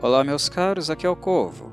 Olá meus caros, aqui é o Corvo.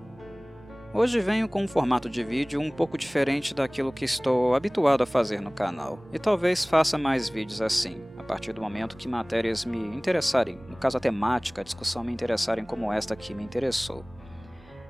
Hoje venho com um formato de vídeo um pouco diferente daquilo que estou habituado a fazer no canal, e talvez faça mais vídeos assim, a partir do momento que matérias me interessarem, no caso a temática, a discussão me interessarem como esta que me interessou.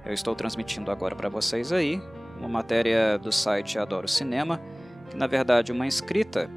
Eu estou transmitindo agora para vocês aí uma matéria do site Adoro Cinema, que na verdade uma inscrita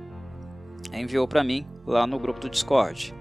enviou para mim lá no grupo do Discord.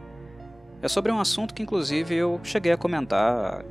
É sobre um assunto que, inclusive, eu cheguei a comentar,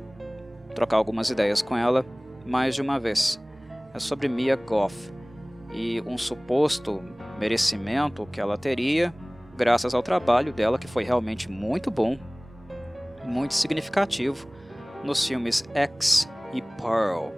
trocar algumas ideias com ela mais de uma vez. É sobre Mia Goff e um suposto merecimento que ela teria graças ao trabalho dela, que foi realmente muito bom, muito significativo nos filmes X e Pearl.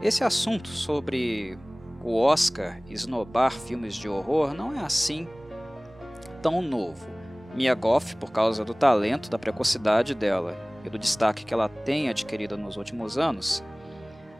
Esse assunto sobre o Oscar esnobar filmes de horror não é assim tão novo. Mia Goff, por causa do talento, da precocidade dela e do destaque que ela tem adquirido nos últimos anos,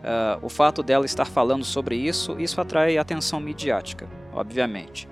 uh, o fato dela estar falando sobre isso, isso atrai atenção midiática, obviamente.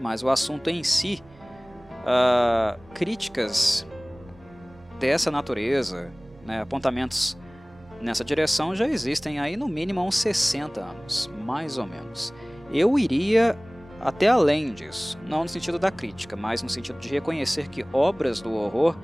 Mas o assunto em si, uh, críticas dessa natureza, né, apontamentos nessa direção já existem aí no mínimo há uns 60 anos, mais ou menos. Eu iria até além disso, não no sentido da crítica, mas no sentido de reconhecer que obras do horror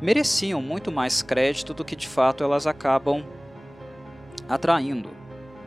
mereciam muito mais crédito do que de fato elas acabam atraindo.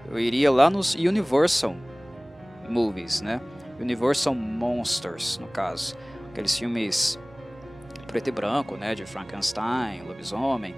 Eu iria lá nos Universal Movies, né? Universal Monsters, no caso. Aqueles filmes preto e branco, né? De Frankenstein, Lobisomem,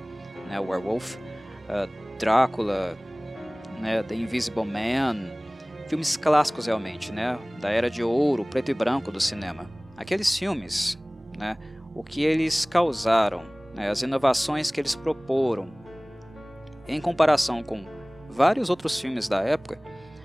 né? Werewolf, uh, Drácula, né? The Invisible Man, filmes clássicos realmente, né, da era de ouro, preto e branco do cinema. Aqueles filmes, né, o que eles causaram, né, as inovações que eles proporam, em comparação com vários outros filmes da época,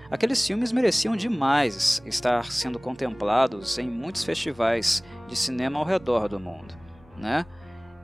aqueles filmes mereciam demais estar sendo contemplados em muitos festivais de cinema ao redor do mundo, né?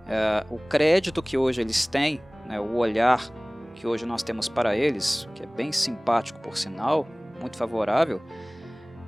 É, o crédito que hoje eles têm, né, o olhar que hoje nós temos para eles, que é bem simpático por sinal, muito favorável,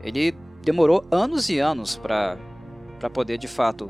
ele demorou anos e anos para poder de fato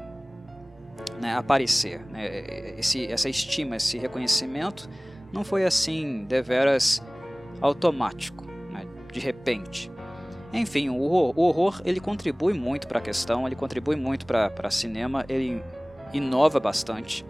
né, aparecer. Né? Esse, essa estima, esse reconhecimento não foi assim deveras automático, né, de repente. Enfim, o horror, o horror ele contribui muito para a questão, ele contribui muito para cinema, ele inova bastante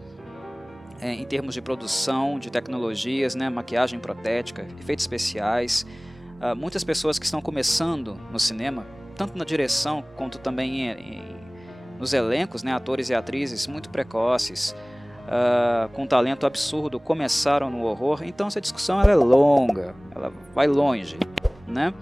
é, em termos de produção, de tecnologias, né, maquiagem protética, efeitos especiais, uh, muitas pessoas que estão começando no cinema, tanto na direção quanto também em, em, nos elencos, né, atores e atrizes muito precoces, uh, com talento absurdo, começaram no horror. Então essa discussão é longa, ela vai longe, né?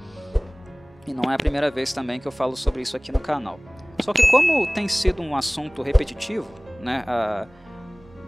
E não é a primeira vez também que eu falo sobre isso aqui no canal. Só que como tem sido um assunto repetitivo, né? Uh,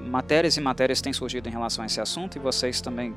matérias e matérias têm surgido em relação a esse assunto e vocês também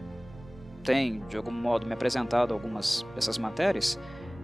tem, de algum modo, me apresentado algumas dessas matérias,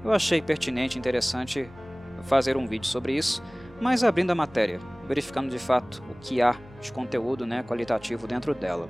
eu achei pertinente e interessante fazer um vídeo sobre isso, mas abrindo a matéria, verificando de fato o que há de conteúdo né, qualitativo dentro dela.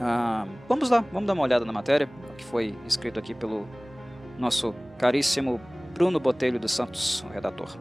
Ah, vamos lá, vamos dar uma olhada na matéria, que foi escrito aqui pelo nosso caríssimo Bruno Botelho dos Santos, o redator.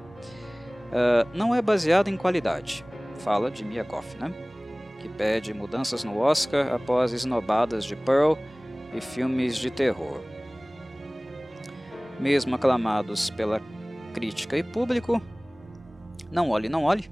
Ah, não é baseado em qualidade, fala de Mia Goff, né? Que pede mudanças no Oscar após esnobadas de Pearl e filmes de terror. Mesmo aclamados pela crítica e público, Não Olhe, Não Olhe,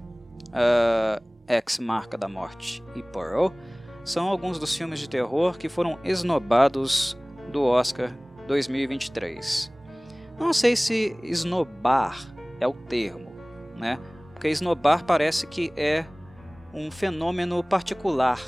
uh, Ex Marca da Morte e Pearl são alguns dos filmes de terror que foram esnobados do Oscar 2023. Não sei se esnobar é o termo, né? Porque esnobar parece que é um fenômeno particular,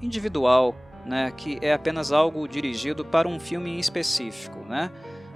individual, né, que é apenas algo dirigido para um filme em específico. Né?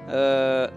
Uh,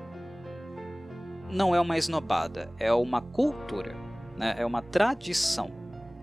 não é uma esnobada, é uma cultura, né? é uma tradição.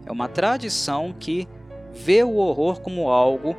É uma tradição que vê o horror como algo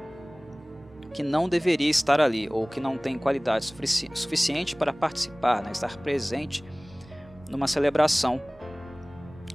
que não deveria estar ali, ou que não tem qualidade sufici suficiente para participar, né? estar presente numa celebração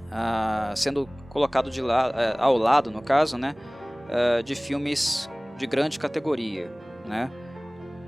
uh, sendo colocado de la, uh, ao lado, no caso, né, uh, de filmes de grande categoria, né?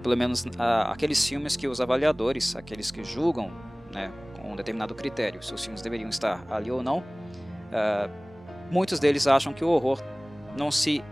Pelo menos aqueles filmes que os avaliadores, aqueles que julgam, né, com um determinado critério, se os filmes deveriam estar ali ou não, muitos deles acham que o horror não se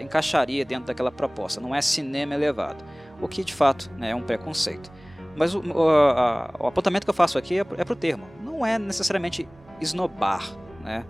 encaixaria dentro daquela proposta, não é cinema elevado, o que de fato né, é um preconceito. Mas o, a, o, apontamento que eu faço aqui é, é para o termo, não é necessariamente esnobar, né?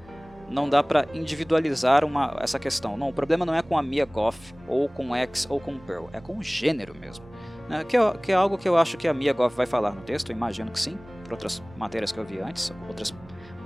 Não dá para individualizar uma, essa questão. Não, o problema não é com a Mia Goff, ou com X, ou com Pearl, é com o gênero mesmo. Né? Que, é, que, é, algo que eu acho que a Mia Goff vai falar no texto, imagino que sim, por outras matérias que eu vi antes, outras,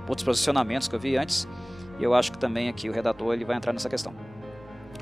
outros posicionamentos que eu vi antes, e eu acho que também aqui o redator ele vai entrar nessa questão.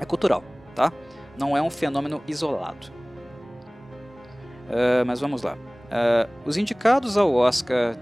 É cultural, tá? Não é um fenômeno isolado. Uh, mas vamos lá. Uh, os indicados ao Oscar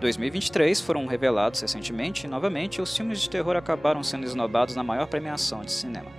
2023 foram revelados recentemente e, novamente, os filmes de terror acabaram sendo esnobados na maior premiação de cinema,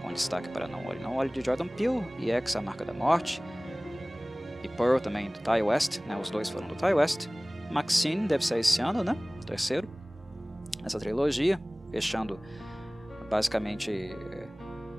com destaque para Não Olhe, Não Olhe de Jordan Peele e X, A Marca da Morte, e Pearl também do Ty West, né, os dois foram do Ty West. Maxine deve ser esse ano, né, terceiro, essa trilogia, fechando basicamente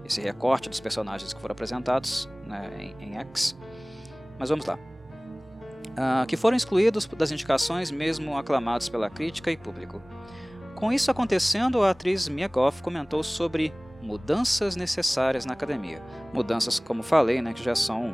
esse recorte dos personagens que foram apresentados né, em, em X. Mas vamos lá uh, que foram excluídos das indicações mesmo aclamados pela crítica e público. Com isso acontecendo, a atriz Mia Goff comentou sobre mudanças necessárias na academia. Mudanças, como falei, né, que já são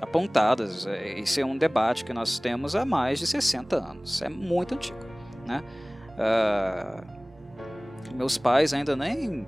apontadas. Esse é um debate que nós temos há mais de 60 anos. É muito antigo. Né? Uh, meus pais ainda nem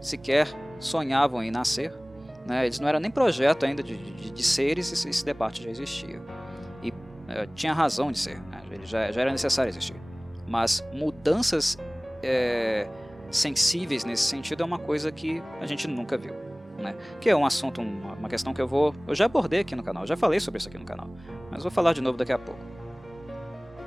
sequer sonhavam em nascer né? Eles não eram nem projeto ainda de, de, de seres, esse, esse, debate já existia. E é, tinha razão de ser, né? já, já, era necessário existir. Mas mudanças é, sensíveis nesse sentido é uma coisa que a gente nunca viu. Né? Que é um assunto, uma, uma questão que eu vou. Eu já abordei aqui no canal, já falei sobre isso aqui no canal, mas vou falar de novo daqui a pouco.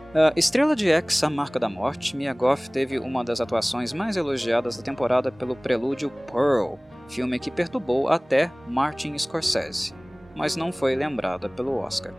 Uh, Estrela de X, A Marca da Morte, Mia Goff teve uma das atuações mais elogiadas da temporada pelo prelúdio Pearl, filme que perturbou até Martin Scorsese, mas não foi lembrada pelo Oscar.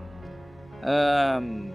Um,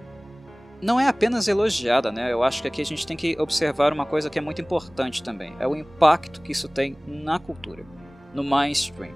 não é apenas elogiada, né? Eu acho que aqui a gente tem que observar uma coisa que é muito importante também: é o impacto que isso tem na cultura, no mainstream.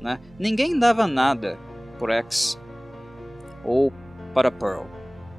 Né? Ninguém dava nada por X ou para Pearl.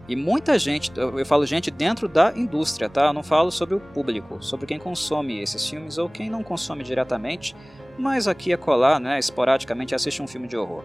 E muita gente, eu falo gente dentro da indústria, tá? Eu não falo sobre o público, sobre quem consome esses filmes ou quem não consome diretamente, mas aqui a colar, né, esporadicamente assiste um filme de horror.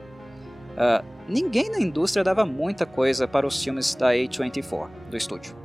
Uh, ninguém na indústria dava muita coisa para os filmes da A24, do estúdio.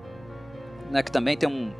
Né, que também tem um,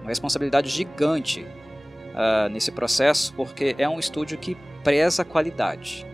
uma responsabilidade gigante uh, nesse processo, porque é um estúdio que preza a qualidade.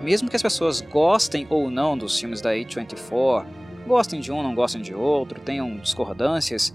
Mesmo que as pessoas gostem ou não dos filmes da A24, gostem de um, não gostem de outro, tenham discordâncias,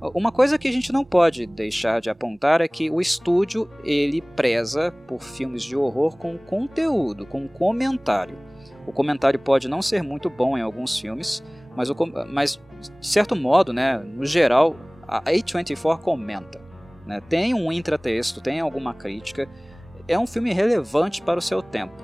uma coisa que a gente não pode deixar de apontar é que o estúdio ele preza por filmes de horror com conteúdo, com comentário. O comentário pode não ser muito bom em alguns filmes, mas, o, mas de certo modo, né, no geral, a A24 comenta. Né, tem um intratexto, tem alguma crítica, é um filme relevante para o seu tempo.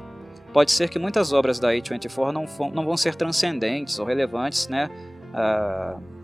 Pode ser que muitas obras da A24 não, não vão ser transcendentes ou relevantes, né, uh,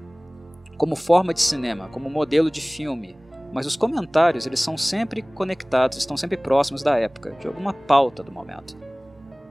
como forma de cinema, como modelo de filme, mas os comentários eles são sempre conectados, estão sempre próximos da época, de alguma pauta do momento.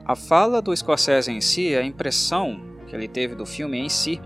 A fala do Scorsese em si, a impressão que ele teve do filme em si,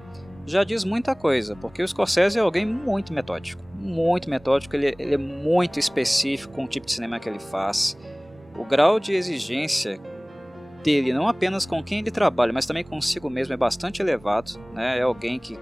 já diz muita coisa, porque o Scorsese é alguém muito metódico, muito metódico, ele, ele é muito específico com o tipo de cinema que ele faz. O grau de exigência dele, não apenas com quem ele trabalha, mas também consigo mesmo, é bastante elevado. Né? É alguém que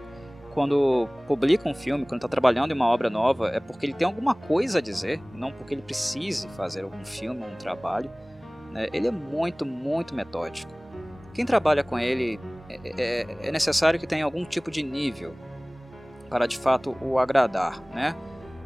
quando publica um filme, quando está trabalhando em uma obra nova, é porque ele tem alguma coisa a dizer, não porque ele precise fazer algum filme, um trabalho. Né? Ele é muito, muito metódico. Quem trabalha com ele é, é, é, necessário que tenha algum tipo de nível para de fato o agradar, né?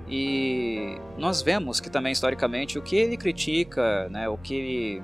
E nós vemos que também historicamente o que ele critica, né, o que ele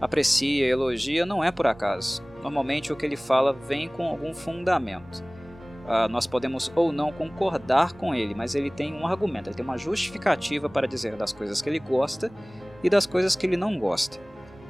aprecia, elogia, não é por acaso. Normalmente o que ele fala vem com algum fundamento. Uh, nós podemos ou não concordar com ele, mas ele tem um argumento, ele tem uma justificativa para dizer das coisas que ele gosta e das coisas que ele não gosta.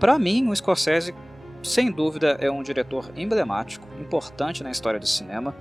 Para mim, o Scorsese, sem dúvida, é um diretor emblemático, importante na história do cinema,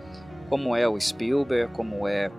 como é o Spielberg, como é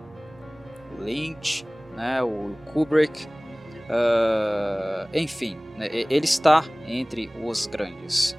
o Lynch, né, o Kubrick, uh, enfim, né, ele está entre os grandes.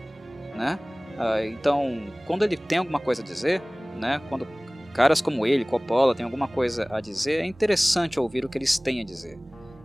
Né? Uh, então, quando ele tem alguma coisa a dizer, né, quando caras como ele, Coppola, têm alguma coisa a dizer, é interessante ouvir o que eles têm a dizer.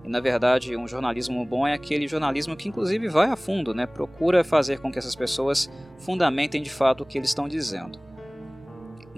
E na verdade, um jornalismo bom é aquele jornalismo que inclusive vai a fundo, né? procura fazer com que essas pessoas fundamentem de fato o que eles estão dizendo.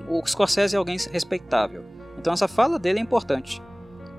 O Scorsese é alguém respeitável, então essa fala dele é importante.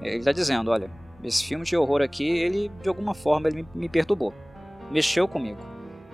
Ele está dizendo, olha, esse filme de horror aqui, ele de alguma forma ele me, me perturbou, mexeu comigo.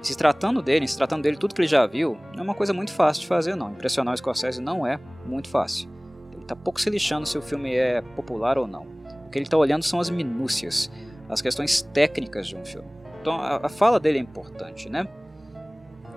Se tratando dele, se tratando dele tudo que ele já viu, não é uma coisa muito fácil de fazer não. Impressionar o Scorsese não é muito fácil. Ele está pouco se lixando se o filme é popular ou não. O que ele está olhando são as minúcias, as questões técnicas de um filme. Então a, a fala dele é importante, né?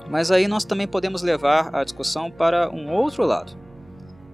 Mas aí nós também podemos levar a discussão para um outro lado.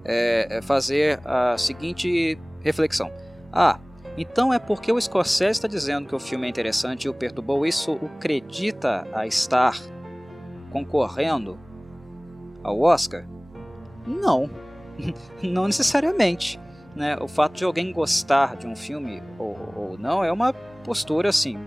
É, é fazer a seguinte reflexão. Ah, então é porque o Scorsese está dizendo que o filme é interessante e o perturbou, isso o acredita a estar concorrendo ao Oscar? Não, não necessariamente. Né? O fato de alguém gostar de um filme ou, ou não é uma postura assim,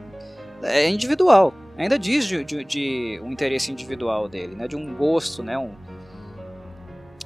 é individual. Ainda diz de, de, de um interesse individual dele, né? de um gosto, né? um,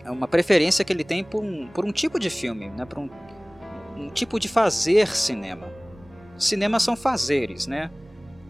é uma preferência que ele tem por um, por um tipo de filme, né? por um um tipo de fazer cinema. Cinema são fazeres, né?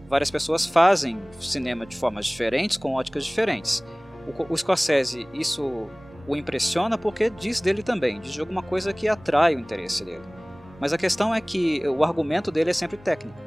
Várias pessoas fazem cinema de formas diferentes, com óticas diferentes. O, o Scorsese, isso o impressiona porque diz dele também, diz de alguma coisa que atrai o interesse dele. Mas a questão é que o argumento dele é sempre técnico.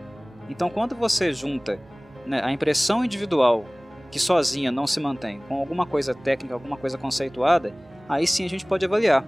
Então, quando você junta né, a impressão individual, que sozinha não se mantém, com alguma coisa técnica, alguma coisa conceituada, aí sim a gente pode avaliar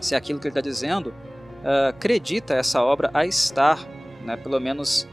se aquilo que ele está dizendo uh, acredita essa obra a estar, né, pelo menos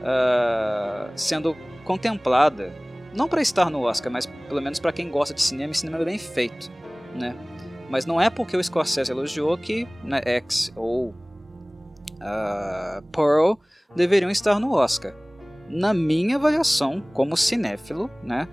uh, sendo contemplada, não para estar no Oscar, mas pelo menos para quem gosta de cinema e cinema bem feito, né? Mas não é porque o Scorsese elogiou que né, X ou uh, Pearl deveriam estar no Oscar. Na minha avaliação, como cinéfilo, né,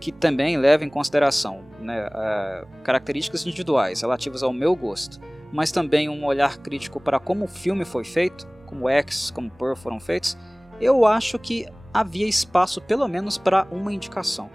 que também leva em consideração né, uh, características individuais relativas ao meu gosto, mas também um olhar crítico para como o filme foi feito, como X, como Pearl foram feitos, eu acho que havia espaço pelo menos para uma indicação,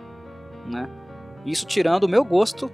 né? Isso tirando o meu gosto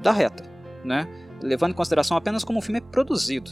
da reta, né? Levando em consideração apenas como o filme é produzido,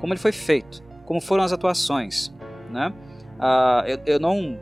como ele foi feito, como foram as atuações, né? Ah, eu, eu não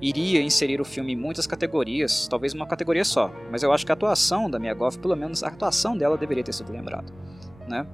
iria inserir o filme em muitas categorias, talvez uma categoria só, mas eu acho que a atuação da Mia Goff, pelo menos a atuação dela deveria ter sido lembrada né?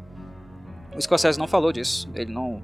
O Scorsese não falou disso, ele não,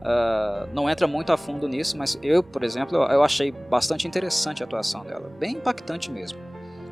uh, não entra muito a fundo nisso, mas eu, por exemplo, eu, achei bastante interessante a atuação dela, bem impactante mesmo.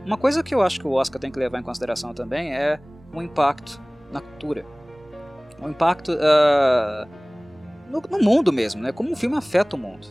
Uma coisa que eu acho que o Oscar tem que levar em consideração também é o impacto na cultura, o impacto uh, no, no, mundo mesmo, né? Como o filme afeta o mundo.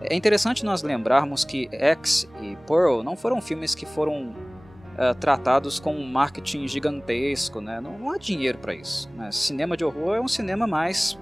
É interessante nós lembrarmos que X e Pearl não foram filmes que foram uh, tratados com um marketing gigantesco, né? não, não há dinheiro para isso. Né? Cinema de horror é um cinema mais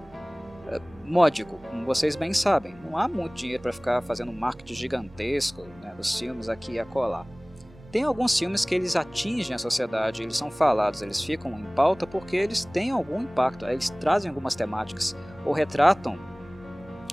uh, módico, como vocês bem sabem. Não há muito dinheiro para ficar fazendo um marketing gigantesco né, dos filmes aqui e acolá. Tem alguns filmes que eles atingem a sociedade, eles são falados, eles ficam em pauta porque eles têm algum impacto, eles trazem algumas temáticas ou retratam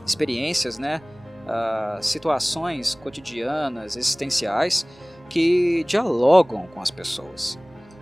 experiências, né, uh, situações cotidianas, existenciais, que dialogam com as pessoas.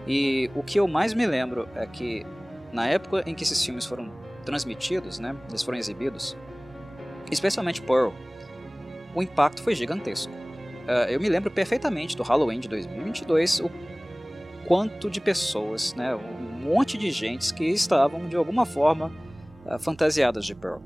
E o que eu mais me lembro é que na época em que esses filmes foram transmitidos, né, eles foram exibidos, especialmente Pearl, o impacto foi gigantesco. Uh, eu me lembro perfeitamente do Halloween de 2022, o quanto de pessoas, né, um monte de gente que estavam de alguma forma uh, fantasiadas de Pearl.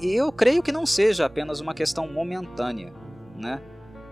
E eu creio que não seja apenas uma questão momentânea, né?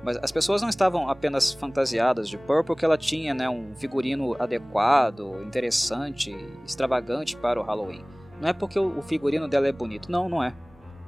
Mas as pessoas não estavam apenas fantasiadas de Pearl porque ela tinha né, um figurino adequado, interessante, extravagante para o Halloween. Não é porque o figurino dela é bonito. Não, não é.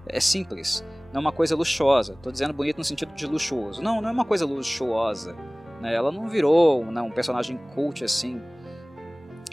É simples. Não é uma coisa luxuosa. Estou dizendo bonito no sentido de luxuoso. Não, não é uma coisa luxuosa. Né? Ela não virou né, um personagem cult assim,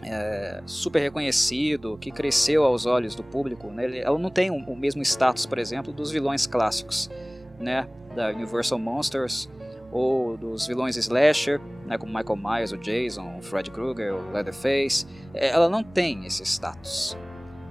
é, super reconhecido, que cresceu aos olhos do público. Né? Ela não tem o mesmo status, por exemplo, dos vilões clássicos. Né? Da Universal Monsters ou dos vilões slasher, né, como Michael Myers, o Jason, o Fred Krueger, o Leatherface, é, ela não tem esse status.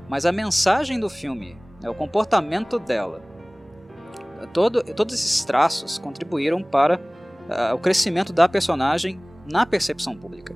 Mas a mensagem do filme, né, o comportamento dela, todo, todos esses traços contribuíram para uh, o crescimento da personagem na percepção pública.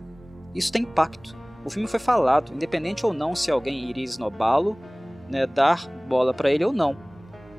Isso tem impacto. O filme foi falado, independente ou não se alguém iria esnobá-lo, né, dar bola para ele ou não.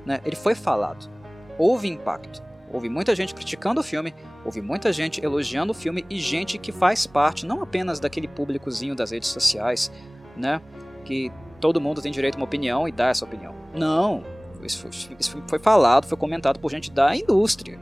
Né, ele foi falado. Houve impacto. Houve muita gente criticando o filme, houve muita gente elogiando o filme e gente que faz parte não apenas daquele públicozinho das redes sociais, né, que todo mundo tem direito a uma opinião e dá essa opinião. Não, isso foi, isso foi falado, foi comentado por gente da indústria.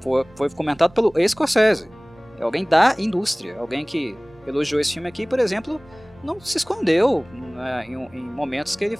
Foi, foi comentado pelo Scorsese. É alguém da indústria, alguém que elogiou esse filme aqui, por exemplo, não se escondeu né, em, em, momentos que ele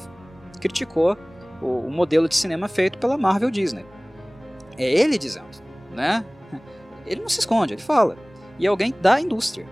criticou o, o, modelo de cinema feito pela Marvel Disney. É ele dizendo, né? Ele não se esconde, ele fala. E é alguém da indústria.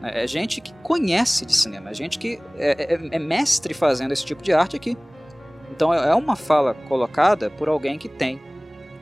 É gente que conhece de cinema, é gente que é, é, é mestre fazendo esse tipo de arte aqui. Então é uma fala colocada por alguém que tem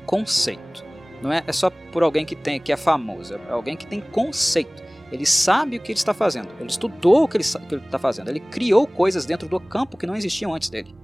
conceito. Não é, é só por alguém que tem que é famoso, é alguém que tem conceito. Ele sabe o que ele está fazendo, ele estudou o que ele está fazendo, ele criou coisas dentro do campo que não existiam antes dele.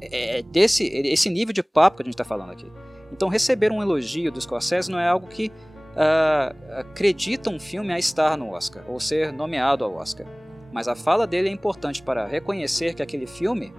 É, é desse esse nível de papo que a gente está falando aqui. Então receber um elogio do Scorsese não é algo que uh, acredita um filme a estar no Oscar ou ser nomeado ao Oscar. Mas a fala dele é importante para reconhecer que aquele filme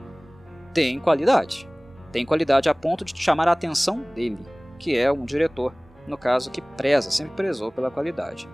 tem qualidade. Tem qualidade a ponto de chamar a atenção dele, que é um diretor, no caso, que preza, sempre prezou pela qualidade.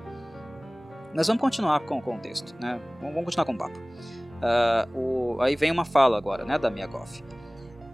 Mas vamos continuar com o contexto, né? Vamos continuar com o papo. Uh, o, aí vem uma fala agora, né, da Mia Goff.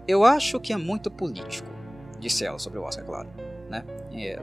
Eu acho que é muito político, disse ela sobre o Oscar, claro. Né?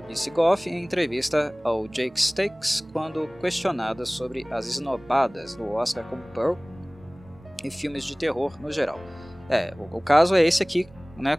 Disse Goff em entrevista ao Jake Stakes quando questionada sobre as esnobadas do Oscar com Pearl e filmes de terror no geral. É, o, o caso é esse aqui, né?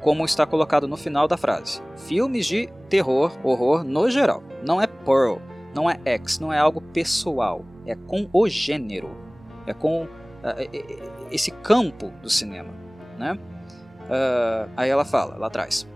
Como está colocado no final da frase. Filmes de terror, horror no geral. Não é Pearl, não é X, não é algo pessoal. É com o gênero. É com uh, esse campo do cinema, né? Uh, aí ela fala, lá atrás.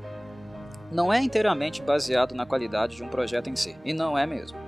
Não é inteiramente baseado na qualidade de um projeto em si. E não é mesmo.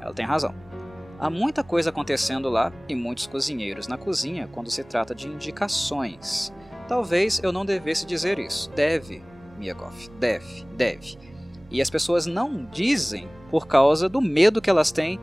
Ela tem razão. Há muita coisa acontecendo lá e muitos cozinheiros na cozinha quando se trata de indicações. Talvez eu não devesse dizer isso. Deve, Miyagoff, deve, deve. E as pessoas não dizem por causa do medo que elas têm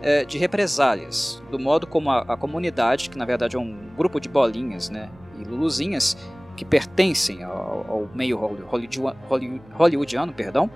é, de represálias, do modo como a, a, comunidade, que na verdade é um grupo de bolinhas né, e luluzinhas, que pertencem ao, ao meio hollywoodiano, perdão,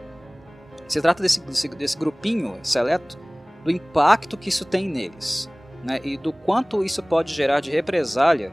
se trata desse, desse, desse grupinho seleto do impacto que isso tem neles né, e do quanto isso pode gerar de represália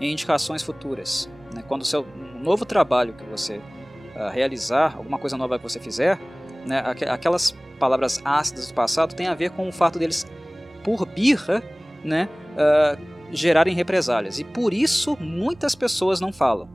em indicações futuras. Né, quando o seu um novo trabalho que você uh, realizar, alguma coisa nova que você fizer, né, aqu aquelas palavras ácidas do passado tem a ver com o fato deles, por birra, né, uh, gerarem represálias. E por isso muitas pessoas não falam.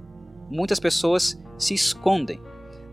Muitas pessoas se escondem,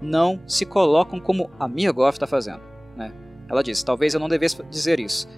não se colocam como a Mia Goff está fazendo. Né? Ela diz: talvez eu não devesse dizer isso.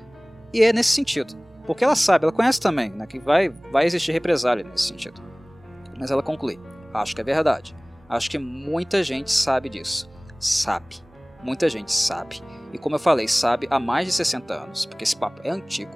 E é nesse sentido. Porque ela sabe, ela conhece também, né, que vai, vai existir represália nesse sentido. Mas ela conclui: acho que é verdade. Acho que muita gente sabe disso. Sabe. Muita gente sabe. E como eu falei, sabe há mais de 60 anos, porque esse papo é antigo.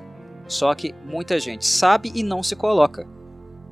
Só que muita gente sabe e não se coloca.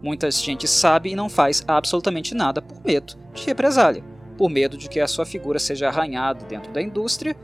Muita gente sabe e não faz absolutamente nada por medo de represália, por medo de que a sua figura seja arranhada dentro da indústria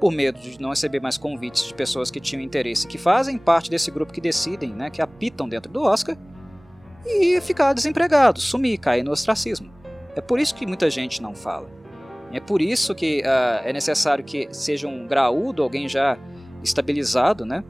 por medo de não receber mais convites de pessoas que tinham interesse, que fazem parte desse grupo que decidem, né, que apitam dentro do Oscar, e ficar desempregado, sumir, cair no ostracismo. É por isso que muita gente não fala. É por isso que uh, é necessário que seja um graúdo, alguém já estabilizado, né,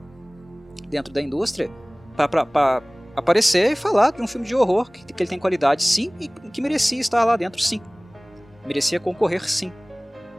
dentro da indústria, para aparecer e falar de um filme de horror que, que ele tem qualidade, sim, e que merecia estar lá dentro, sim. Merecia concorrer, sim.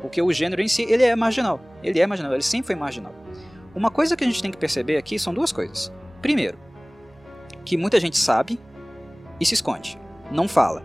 Porque o gênero em si, ele é marginal. Ele é marginal, ele sempre foi marginal. Uma coisa que a gente tem que perceber aqui são duas coisas. Primeiro, que muita gente sabe e se esconde, não fala.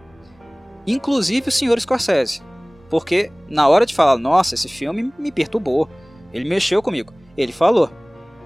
Inclusive o senhor Scorsese. Porque na hora de falar, nossa, esse filme me perturbou, ele mexeu comigo, ele falou,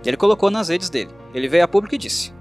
ele colocou nas redes dele, ele veio a público e disse.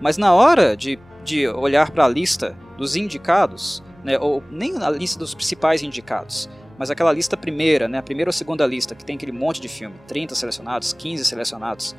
Mas na hora de, de olhar para a lista dos indicados, né, ou nem a lista dos principais indicados, mas aquela lista primeira, né, a primeira ou segunda lista, que tem aquele monte de filme, 30 selecionados, 15 selecionados,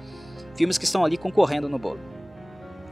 filmes que estão ali concorrendo no bolo.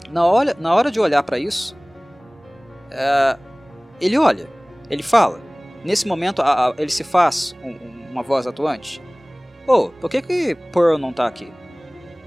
Na hora, na hora de olhar para isso, uh, ele olha, ele fala. Nesse momento, a, a, ele se faz um, uma voz atuante. Oh, por que que Pearl não tá aqui?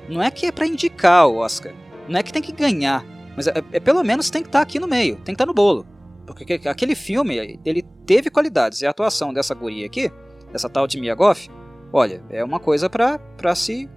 Não é que é para indicar o Oscar, não é que tem que ganhar, mas é, é pelo menos tem que estar tá aqui no meio, tem que estar tá no bolo. Porque aquele filme, ele teve qualidades, e a atuação dessa guria aqui, dessa tal de Mia Goff, olha, é uma coisa para se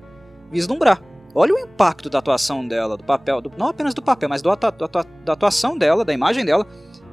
vislumbrar. Olha o impacto da atuação dela, do papel, do, não apenas do papel, mas do, da atuação dela, da imagem dela,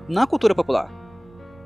na cultura popular.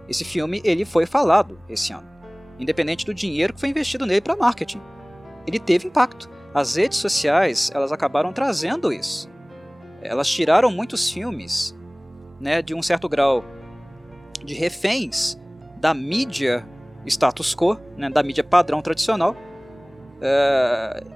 Esse filme ele foi falado esse ano, independente do dinheiro que foi investido nele para marketing. Ele teve impacto. As redes sociais elas acabaram trazendo isso. Elas tiraram muitos filmes, né, de um certo grau de reféns da mídia status quo, né, da mídia padrão tradicional. Uh,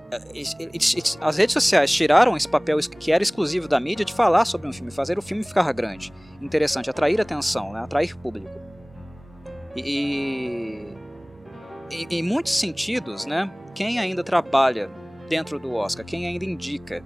as redes sociais tiraram esse papel que era exclusivo da mídia de falar sobre um filme, fazer o filme ficar grande, interessante, atrair atenção, né, atrair público. E, e em muitos sentidos, né, quem ainda trabalha dentro do Oscar, quem ainda indica,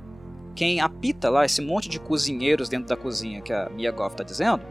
quem apita lá esse monte de cozinheiros dentro da cozinha que a Mia Goff está dizendo,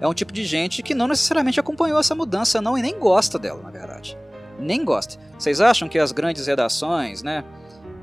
é um tipo de gente que não necessariamente acompanhou essa mudança não e nem gosta dela, na verdade. Nem gosta. Vocês acham que as grandes redações, né,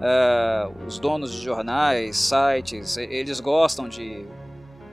uh, os donos de jornais, sites, eles gostam de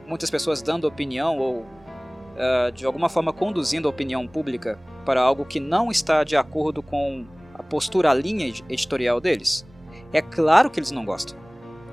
muitas pessoas dando opinião ou uh, de alguma forma conduzindo a opinião pública para algo que não está de acordo com postura, a linha editorial deles? É claro que eles não gostam.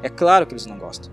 É claro que eles não gostam.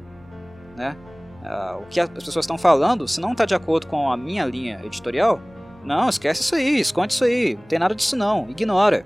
Né? Uh, o que as pessoas estão falando, se não está de acordo com a minha linha editorial, não, esquece isso aí, esconde isso aí, não tem nada disso não, ignora.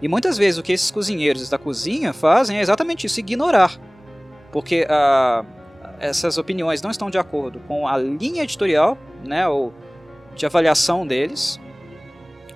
E muitas vezes o que esses cozinheiros da cozinha fazem é exatamente isso, ignorar. Porque uh, essas opiniões não estão de acordo com a linha editorial, né, ou de avaliação deles,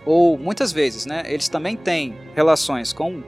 ou muitas vezes, né, eles também têm relações com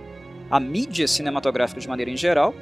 a mídia cinematográfica de maneira em geral,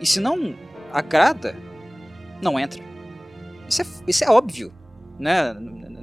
e se não agrada, não entra. Isso é, isso é óbvio, né?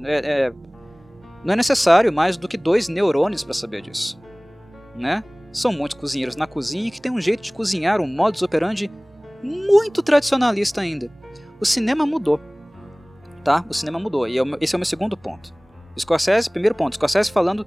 É, é, não é necessário mais do que dois neurônios para saber disso, né? São muitos cozinheiros na cozinha que têm um jeito de cozinhar, um modus operandi muito tradicionalista ainda. O cinema mudou, tá? O cinema mudou e é esse é o meu segundo ponto. Scorsese, primeiro ponto, Scorsese falando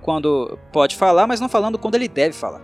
quando pode falar, mas não falando quando ele deve falar.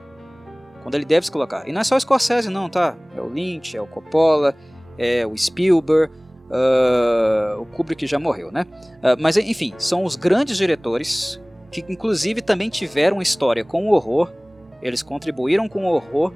Quando ele deve se colocar. E não é só o Scorsese não, tá? É o Lynch, é o Coppola, é o Spielberg, uh, o Kubrick já morreu, né? Uh, mas enfim, são os grandes diretores que inclusive também tiveram história com o horror, eles contribuíram com o horror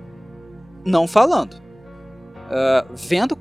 não falando, uh, vendo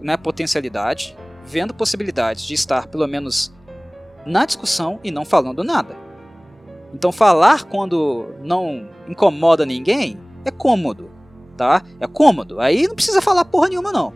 né, potencialidade, vendo possibilidades de estar pelo menos na discussão e não falando nada. Então falar quando não incomoda ninguém é cômodo, tá? É cômodo. Aí não precisa falar porra nenhuma não.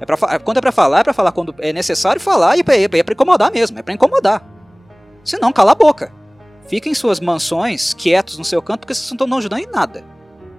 É pra, quando é pra falar, é pra falar quando é necessário falar e é, é pra incomodar mesmo, é pra incomodar. Se não, cala a boca. Fiquem em suas mansões, quietos no seu canto, porque vocês não estão ajudando em nada.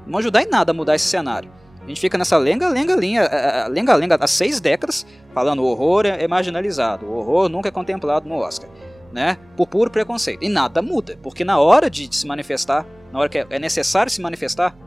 Não ajudar em nada a mudar esse cenário. A gente fica nessa lenga-lenga linha, é, é, lenga-lenga há seis décadas, falando o horror é marginalizado, o horror nunca é contemplado no Oscar, né? Por puro preconceito. E nada muda, porque na hora de se manifestar, na hora que é necessário se manifestar,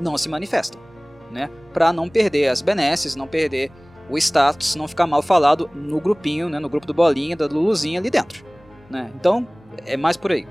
não se manifestam né? Para não perder as benesses, não perder o status, não ficar mal falado no grupinho, né? No grupo do Bolinha, da Luluzinha ali dentro, né? Então, é mais por aí.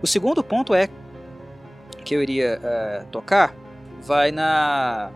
O segundo ponto é que eu iria é, tocar vai na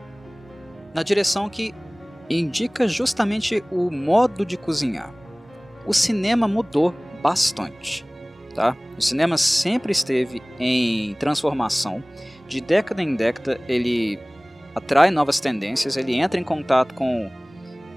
na direção que indica justamente o modo de cozinhar. O cinema mudou bastante, tá? O cinema sempre esteve em transformação. De década em década ele atrai novas tendências, ele entra em contato com,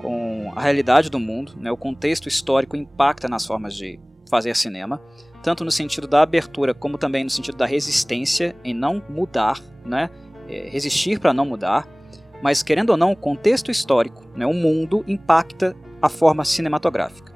com a realidade do mundo, né? o contexto histórico impacta nas formas de fazer cinema, tanto no sentido da abertura como também no sentido da resistência em não mudar, né? É, resistir para não mudar, mas querendo ou não, o contexto histórico, né? o mundo impacta a forma cinematográfica.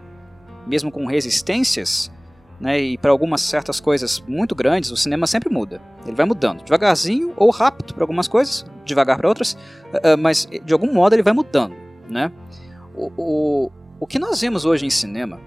Mesmo com resistências, né, e para algumas certas coisas muito grandes, o cinema sempre muda. Ele vai mudando, devagarzinho ou rápido para algumas coisas, devagar para outras, uh, mas de algum modo ele vai mudando. Né? O, o, o que nós vemos hoje em cinema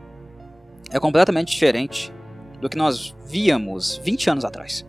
é completamente diferente do que nós víamos 20 anos atrás,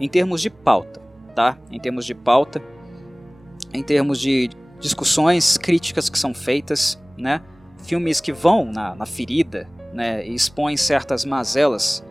em termos de pauta, tá? Em termos de pauta, em termos de discussões críticas que são feitas, né? Filmes que vão na, na ferida né, e expõe certas mazelas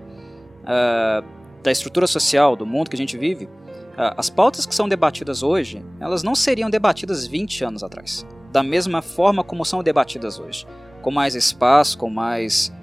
uh, da estrutura social, do mundo que a gente vive, as pautas que são debatidas hoje, elas não seriam debatidas 20 anos atrás, da mesma forma como são debatidas hoje, com mais espaço, com mais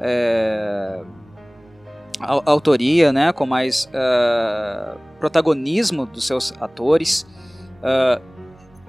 é, autoria, né, com mais uh, protagonismo dos seus atores, uh,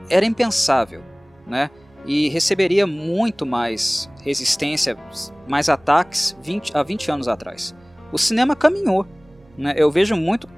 era impensável, né, e receberia muito mais resistência, mais ataques 20, há 20 anos atrás. O cinema caminhou, né, eu vejo muito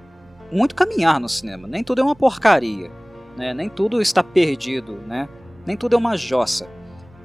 muito caminhar no cinema. Nem tudo é uma porcaria, né? nem tudo está perdido, né? nem tudo é uma jossa.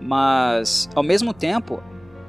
Mas, ao mesmo tempo,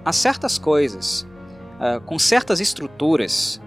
há certas coisas, uh, com certas estruturas,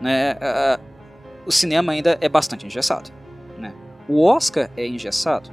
né? Uh, o cinema ainda é bastante engessado. Né? O Oscar é engessado.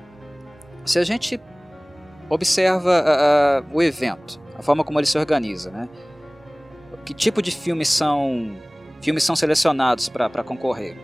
Se a gente observa uh, o evento, a forma como ele se organiza, né? que tipo de filmes são filmes são selecionados para concorrer.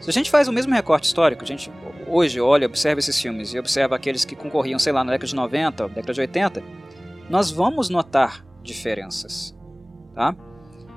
Se a gente faz o mesmo recorte histórico, a gente hoje olha, observa esses filmes e observa aqueles que concorriam, sei lá, na década de 90, década de 80, nós vamos notar diferenças. Tá?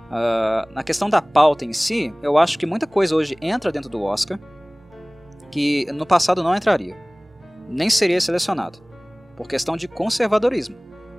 Uh, na questão da pauta em si, eu acho que muita coisa hoje entra dentro do Oscar que no passado não entraria, nem seria selecionado, por questão de conservadorismo,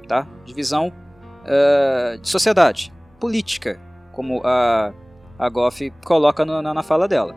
tá? de visão uh, de sociedade, política, como a, a Goff coloca no, na, na fala dela.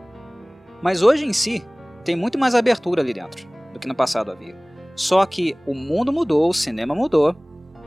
Mas hoje em si, tem muito mais abertura ali dentro do que no passado havia. Só que o mundo mudou, o cinema mudou,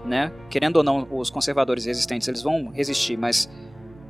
né? Querendo ou não, os conservadores existentes eles vão resistir, mas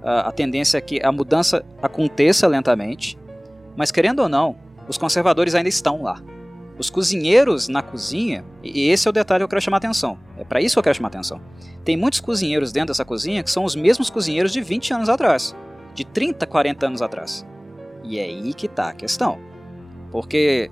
uh, a tendência é que a mudança aconteça lentamente. Mas querendo ou não, os conservadores ainda estão lá. Os cozinheiros na cozinha, e esse é o detalhe que eu quero chamar atenção. É para isso que eu quero chamar atenção. Tem muitos cozinheiros dentro dessa cozinha que são os mesmos cozinheiros de 20 anos atrás, de 30, 40 anos atrás. E é aí que está a questão. Porque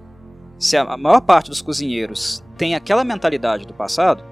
se a maior parte dos cozinheiros tem aquela mentalidade do passado,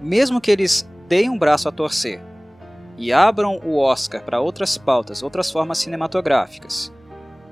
mesmo que eles deem um braço a torcer e abram o Oscar para outras pautas, outras formas cinematográficas,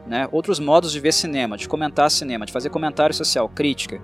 né, outros modos de ver cinema, de comentar cinema, de fazer comentário social, crítica,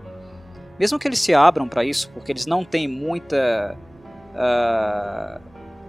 mesmo que eles se abram para isso, porque eles não têm muita. Uh,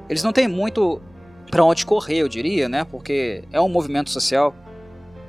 eles não têm muito para onde correr, eu diria, né? Porque é um movimento social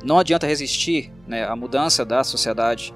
não adianta resistir né, à mudança da sociedade,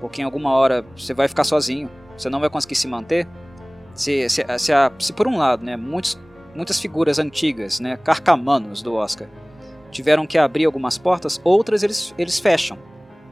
porque em alguma hora você vai ficar sozinho, você não vai conseguir se manter. Se, se, se, se por um lado, né, muitos, muitas figuras antigas, né, carcamanos do Oscar, tiveram que abrir algumas portas, outras eles, eles fecham,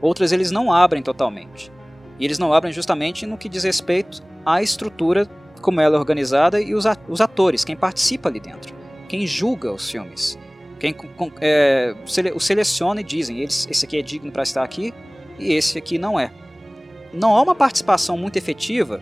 outras eles não abrem totalmente. E eles não abrem justamente no que diz respeito à estrutura como ela é organizada e os, os atores, quem participa ali dentro, quem julga os filmes. Quem é, o seleciona e dizem, esse aqui é digno para estar aqui e esse aqui não é. Não há uma participação muito efetiva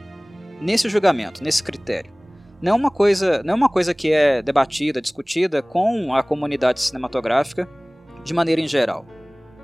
nesse julgamento, nesse critério. Não é uma coisa, não é uma coisa que é debatida, discutida com a comunidade cinematográfica de maneira em geral.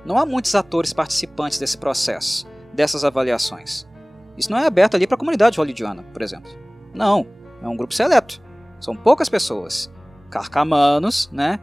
Não há muitos atores participantes desse processo, dessas avaliações. Isso não é aberto ali para a comunidade hollywoodiana, por exemplo. Não, é um grupo seleto. São poucas pessoas. Carcamanos, né?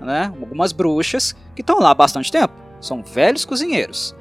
né, algumas bruxas que estão lá há bastante tempo. São velhos cozinheiros,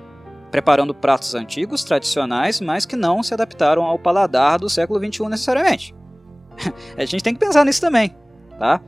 preparando pratos antigos, tradicionais, mas que não se adaptaram ao paladar do século XXI necessariamente. a gente tem que pensar nisso também, tá?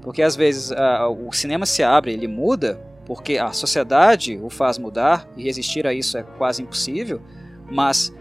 Porque às vezes uh, o cinema se abre, ele muda, porque a sociedade o faz mudar e resistir a isso é quase impossível, mas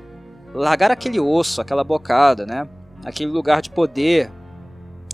largar aquele osso, aquela bocada, né? aquele lugar de poder,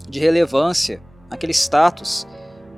de relevância, aquele status,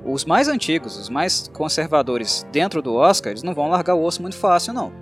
os mais antigos, os mais conservadores dentro do Oscar, eles não vão largar o osso muito fácil, não.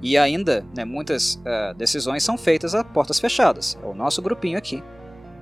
E ainda, né, muitas uh, decisões são feitas a portas fechadas. É o nosso grupinho aqui.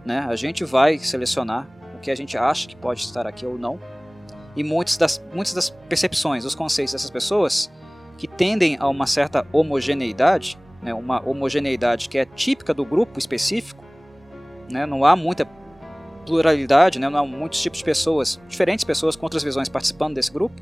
Né? A gente vai selecionar o que a gente acha que pode estar aqui ou não. E muitas das, muitas das percepções, os conceitos dessas pessoas, que tendem a uma certa homogeneidade, né, uma homogeneidade que é típica do grupo específico, né, não há muita pluralidade, né, muitos tipos de pessoas, diferentes pessoas com outras visões participando desse grupo,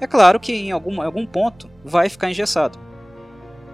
é claro que em algum, algum ponto vai ficar engessado.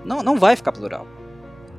Não, não vai ficar plural.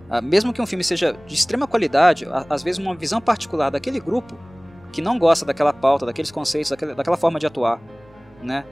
Ah, mesmo que um filme seja de extrema qualidade, às vezes uma visão particular daquele grupo que não gosta daquela pauta, daqueles conceitos, daquela, daquela forma de atuar, né,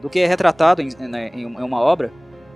do que é retratado em, né, em uma obra,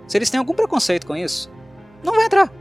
se eles têm algum preconceito com isso, não vai entrar.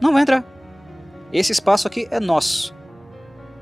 Não vai entrar. Esse espaço aqui é nosso.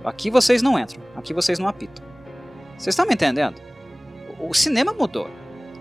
Aqui vocês não entram, aqui vocês não apitam. Vocês estão me entendendo? O cinema mudou.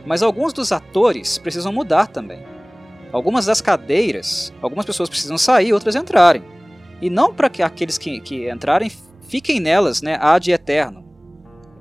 Mas alguns dos atores precisam mudar também. Algumas das cadeiras, algumas pessoas precisam sair, outras entrarem. E não para que aqueles que, que entrarem fiquem nelas, né, ad eterno.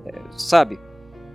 É, sabe?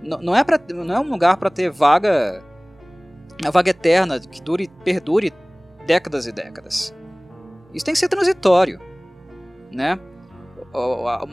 N não, é pra, não é um lugar para ter vaga a vaga eterna que dure, perdure décadas e décadas. Isso tem que ser transitório, né?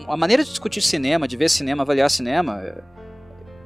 A maneira de discutir cinema, de ver cinema, avaliar cinema,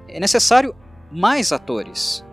é necessário mais atores.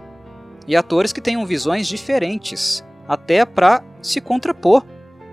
E atores que tenham visões diferentes, até para se contrapor,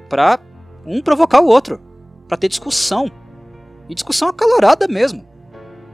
para um provocar o outro, para ter discussão. E discussão acalorada mesmo.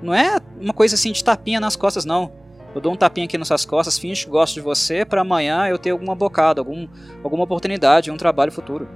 Não é uma coisa assim de tapinha nas costas, não. Eu dou um tapinha aqui nas suas costas, finge que gosto de você, para amanhã eu ter alguma bocada, algum, alguma oportunidade, um trabalho futuro.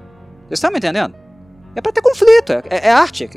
Você está me entendendo? É para ter conflito, é, é arte.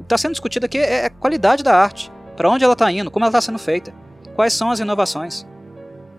Está sendo discutido aqui é, é qualidade da arte. Para onde ela está indo, como ela está sendo feita, quais são as inovações.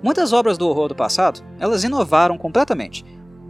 Muitas obras do horror do passado, elas inovaram completamente.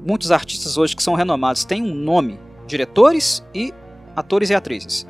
Muitos artistas hoje que são renomados têm um nome, diretores e atores e atrizes.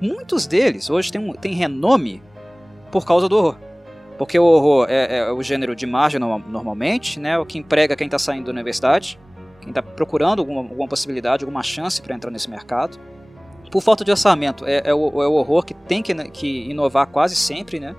Muitos deles hoje têm, um, têm renome por causa do horror. Porque o horror é, é o gênero de margem normalmente, né? O que emprega quem está saindo da universidade, quem está procurando alguma, alguma, possibilidade, alguma chance para entrar nesse mercado. Por falta de orçamento, é, é, o, é o, horror que tem que, que, inovar quase sempre, né?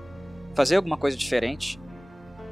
Fazer alguma coisa diferente.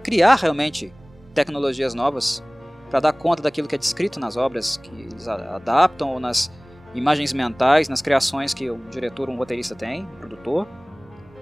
Criar realmente tecnologias novas para dar conta daquilo que é descrito nas obras que eles adaptam ou nas imagens mentais, nas criações que um diretor, um roteirista tem, um produtor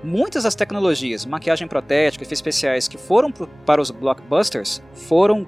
Muitas das tecnologias, maquiagem protética, efeitos especiais que foram para os blockbusters foram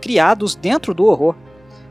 criados dentro do horror,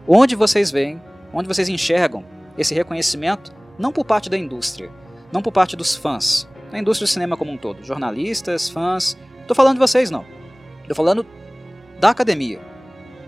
onde vocês veem, onde vocês enxergam esse reconhecimento não por parte da indústria, não por parte dos fãs, da indústria do cinema como um todo, jornalistas, fãs, estou falando de vocês não, estou falando da academia,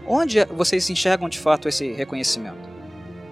onde vocês enxergam de fato esse reconhecimento.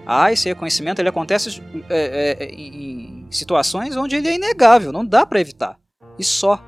Ah, esse reconhecimento ele acontece é, é, em situações onde ele é inegável, não dá para evitar. E só.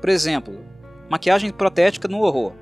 Por exemplo, maquiagem protética no horror.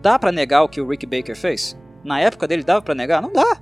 Dá para negar o que o Rick Baker fez? Na época dele dava para negar? Não dá.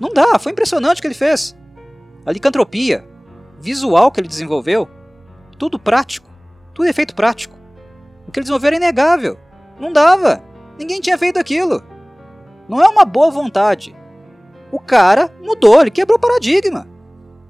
Não dá, foi impressionante o que ele fez. A licantropia, visual que ele desenvolveu, tudo prático, tudo efeito prático. O que ele desenvolveu era inegável. Não dava. Ninguém tinha feito aquilo. Não é uma boa vontade. O cara mudou, ele quebrou o paradigma.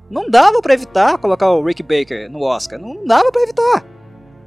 Não dava para evitar colocar o Rick Baker no Oscar. Não dava para evitar.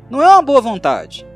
Não é uma boa vontade.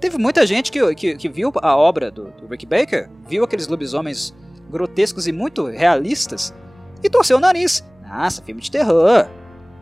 Teve muita gente que, que, que viu a obra do, do, Rick Baker, viu aqueles lobisomens grotescos e muito realistas e torceu o nariz. Nossa, filme de terror.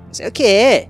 Não sei o que.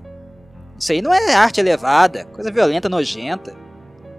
Isso aí não é arte elevada, coisa violenta, nojenta.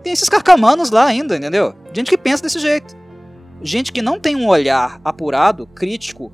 Tem esses carcamanos lá ainda, entendeu? Gente que pensa desse jeito. Gente que não tem um olhar apurado, crítico,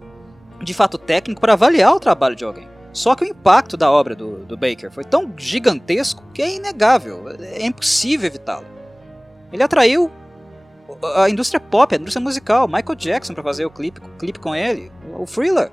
de fato técnico para avaliar o trabalho de alguém. Só que o impacto da obra do, do Baker foi tão gigantesco que é inegável, é impossível evitá-lo. Ele atraiu a indústria pop, a indústria musical, Michael Jackson para fazer o clipe, o clipe com ele, o Thriller.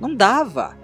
Não dava.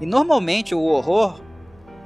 E normalmente o horror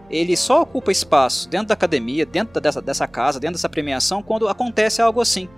ele só ocupa espaço dentro da academia, dentro dessa, dessa casa, dentro dessa premiação, quando acontece algo assim.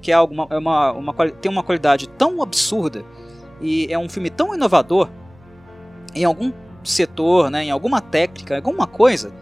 Que é alguma, é uma, uma, tem uma qualidade tão absurda e é um filme tão inovador em algum setor, né, em alguma técnica, alguma coisa,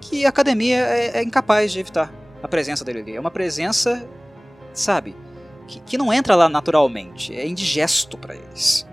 que a academia é, é incapaz de evitar a presença dele ali. É uma presença, sabe, que, que não entra lá naturalmente, é indigesto para eles.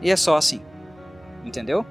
E é só assim, entendeu?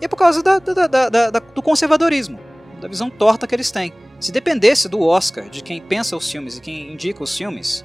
E é por causa da, da, da, do conservadorismo, da visão torta que eles têm. Se dependesse do Oscar, de quem pensa os filmes e quem indica os filmes,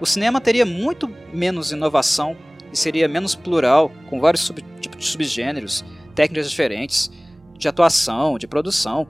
o cinema teria muito menos inovação e seria menos plural, com vários sub, de subgêneros, técnicas diferentes, de atuação, de produção.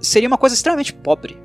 Seria uma coisa extremamente pobre.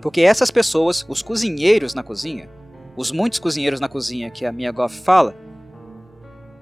Porque essas pessoas, os cozinheiros na cozinha, os muitos cozinheiros na cozinha que a Mia Goff fala,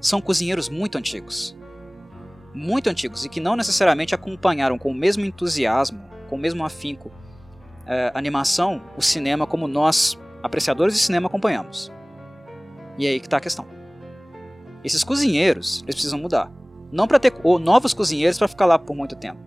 são cozinheiros muito antigos. Muito antigos e que não necessariamente acompanharam com o mesmo entusiasmo, com o mesmo afinco, a eh, animação, o cinema como nós, apreciadores de cinema, acompanhamos. E é aí que está a questão. Esses cozinheiros, eles precisam mudar. Não para ter novos cozinheiros para ficar lá por muito tempo.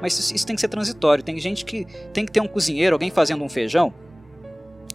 Mas isso, isso, tem que ser transitório. Tem gente que tem que ter um cozinheiro, alguém fazendo um feijão,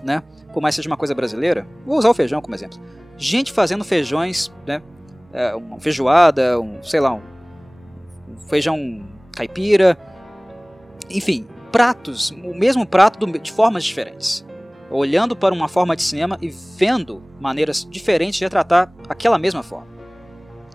né? Por mais seja uma coisa brasileira. Vou usar o feijão como exemplo. Gente fazendo feijões, né? É, uma feijoada, um, sei lá, um, um feijão caipira. Enfim, pratos, o mesmo prato de formas diferentes. Olhando para uma forma de cinema e vendo maneiras diferentes de tratar aquela mesma forma.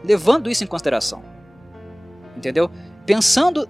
Levando isso em consideração. Entendeu? Pensando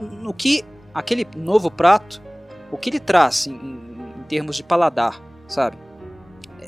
no que aquele novo prato, o que ele traz em, em, em termos de paladar, sabe?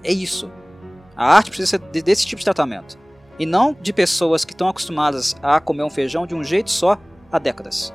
É isso. A arte precisa ser desse tipo de tratamento. E não de pessoas que estão acostumadas a comer um feijão de um jeito só há décadas.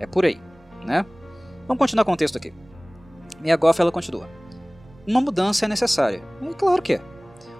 É por aí, né? Vamos continuar com o texto aqui. Minha Goff ela continua. Uma mudança é necessária. E claro que é.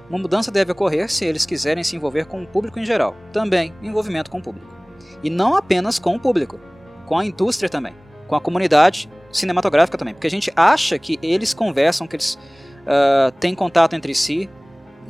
Uma mudança deve ocorrer se eles quiserem se envolver com o público em geral. Também envolvimento com o público. E não apenas com o público, com a indústria também, com a comunidade cinematográfica também. Porque a gente acha que eles conversam, que eles uh, têm contato entre si,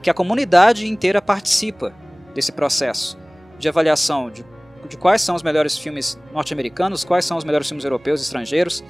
que a comunidade inteira participa desse processo de avaliação de de quais são os melhores filmes norte-americanos, quais são os melhores filmes europeus, estrangeiros.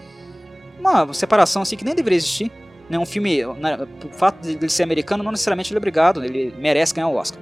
Uma separação assim que nem deveria existir. Né? Um filme, né, por fato de ele ser americano, não necessariamente ele é obrigado, ele merece ganhar o Oscar.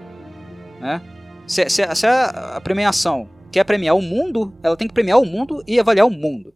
Né? Se, se, se a, a premiação quer premiar o mundo, ela tem que premiar o mundo e avaliar o mundo.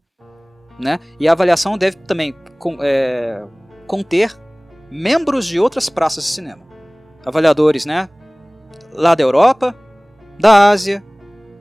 Né? E a avaliação deve também com, é, conter membros de outras praças de cinema. Avaliadores né, lá da Europa, da Ásia,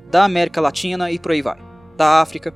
da América Latina e por aí vai. Da África.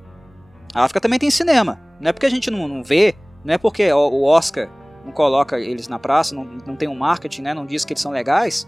A África também tem cinema. Não é porque a gente não, não vê, não é porque o Oscar não coloca eles na praça, não, não tem um marketing, né, não diz que eles são legais,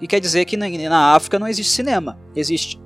e quer dizer que na, na África não existe cinema. Existe.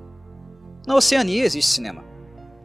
Na Oceania existe cinema.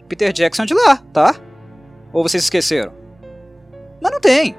Peter Jackson é de lá, tá? Ou vocês esqueceram? Mas não tem.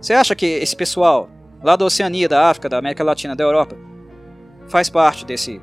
Você acha que esse pessoal lá da Oceania, da África, da América Latina, da Europa, faz parte desse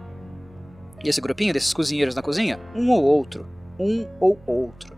e esse grupinho desses cozinheiros na cozinha? Um ou outro. Um ou outro.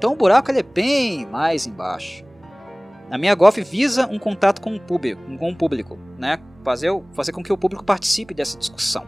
Então o buraco ele é bem mais embaixo. A minha golf visa um contato com o público, com o público, né? Fazer, fazer com que o público participe dessa discussão.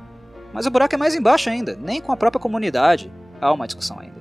Mas o buraco é mais embaixo ainda. Nem com a própria comunidade há uma discussão ainda.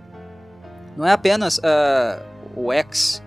Não é apenas uh, o X,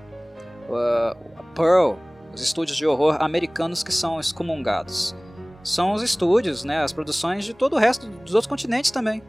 uh, a Pearl, os estúdios de horror americanos que são excomungados são os estúdios, né, as produções de todo o resto dos outros continentes também.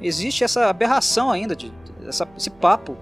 Existe essa aberração ainda, de, essa, esse papo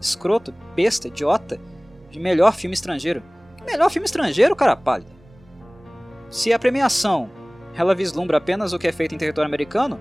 escroto, besta, idiota, de melhor filme estrangeiro. Melhor filme estrangeiro, cara pálida. Se a premiação ela vislumbra apenas o que é feito em território americano,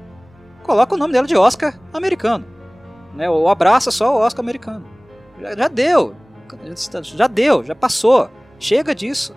coloca o nome dela de Oscar americano. Né, ou abraça só o Oscar americano. Já, já deu. Já deu, já passou. Chega disso.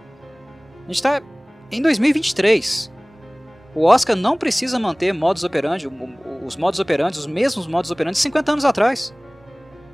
A gente está em 2023, o Oscar não precisa manter modus operandi, os modos operantes, os mesmos modos operantes 50 anos atrás.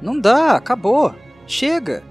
Não dá, acabou. Chega.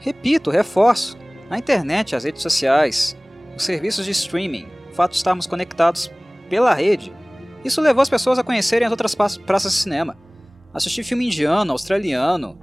Repito, reforço. A internet, as redes sociais, os serviços de streaming, o fato de estarmos conectados pela rede, isso levou as pessoas a conhecerem as outras praças de cinema. Assistir filme indiano, australiano,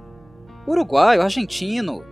uruguaio, argentino,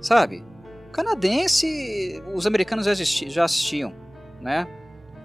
sabe? Canadense, os americanos já, assisti, já assistiam, né?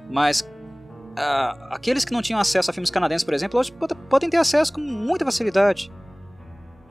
Mas uh, aqueles que não tinham acesso a filmes canadenses, por exemplo, hoje podem ter acesso com muita facilidade.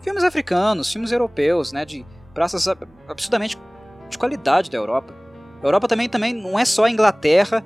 Filmes africanos, filmes europeus, né? De praças absurdamente de qualidade da Europa. A Europa também, também não é só Inglaterra,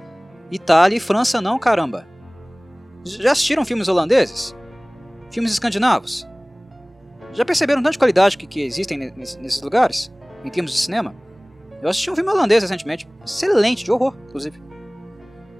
Itália e França, não, caramba. Já assistiram filmes holandeses? Filmes escandinavos? Já perceberam tanta qualidade que, que existem nesses lugares? em termos de cinema. Eu assisti um filme holandês recentemente, excelente, de horror, inclusive.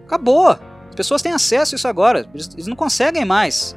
Acabou! As pessoas têm acesso a isso agora, eles, eles não conseguem mais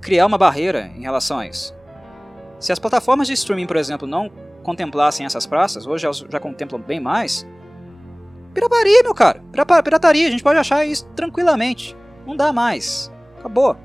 criar uma barreira em relação a isso. Se as plataformas de streaming, por exemplo, não contemplassem essas praças, hoje elas já contemplam bem mais. Pirataria, meu cara! Pirataria, a gente pode achar isso tranquilamente. Não dá mais. Acabou.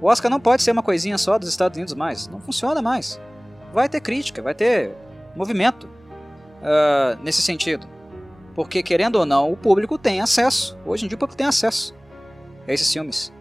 O Oscar não pode ser uma coisinha só dos Estados Unidos mais. Não funciona mais. Vai ter crítica, vai ter movimento uh, nesse sentido. Porque, querendo ou não, o público tem acesso. Hoje em dia o público tem acesso a esses filmes.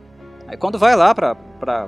Aí quando vai lá pra, pra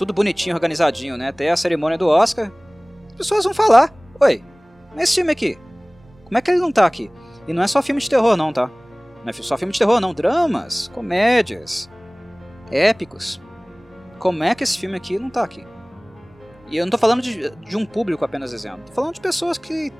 tudo bonitinho, organizadinho, né? Até a cerimônia do Oscar, as pessoas vão falar: Oi, esse filme aqui, como é que ele não tá aqui? E não é só filme de terror, não, tá? Não é só filme de terror, não. Dramas, comédias, épicos. Como é que esse filme aqui não tá aqui? E eu não estou falando de, de, um público apenas dizendo, estou falando de pessoas que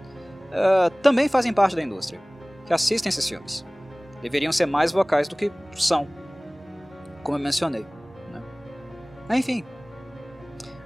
uh, também fazem parte da indústria, que assistem esses filmes. Deveriam ser mais vocais do que são, como eu mencionei. Né? Enfim,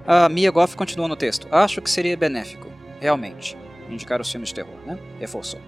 A Mia Goff continua no texto. Acho que seria benéfico, realmente, indicar os filmes de terror, né? Reforçou.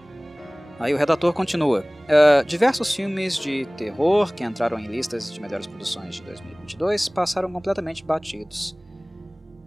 Aí o redator continua. Uh, diversos filmes de terror que entraram em listas de melhores produções de 2022 passaram completamente batidos.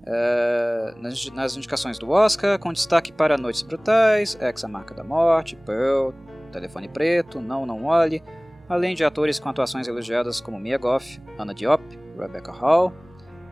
Uh, nas, nas, indicações do Oscar, com destaque para Noites Brutais, Ex a Marca da Morte, Pearl, Telefone Preto, Não Não Olhe, além de atores com atuações elogiadas como Mia Goff, Anna Diop, Rebecca Hall,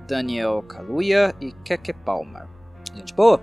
Daniel Kaluuya e Keke Palmer. Gente boa!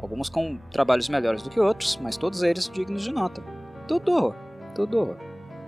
Alguns com trabalhos melhores do que outros, mas todos eles dignos de nota. Tudo horror, tudo horror.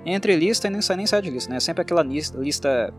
Entre lista e nem sai, nem sai de lista, né? É sempre aquela lista,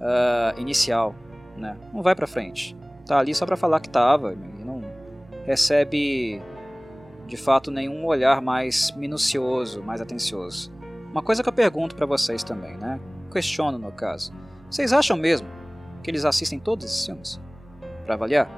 uh, inicial, né? Não vai pra frente. Tá ali só pra falar que tava e não recebe de fato nenhum olhar mais minucioso, mais atencioso. Uma coisa que eu pergunto para vocês também, né? Questiono no caso. Vocês acham mesmo que eles assistem todos esses filmes para avaliar?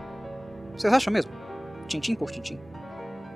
Vocês acham mesmo? tintim por tintim.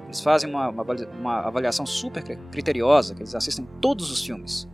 Eles fazem uma, uma, uma avaliação super criteriosa, que eles assistem todos os filmes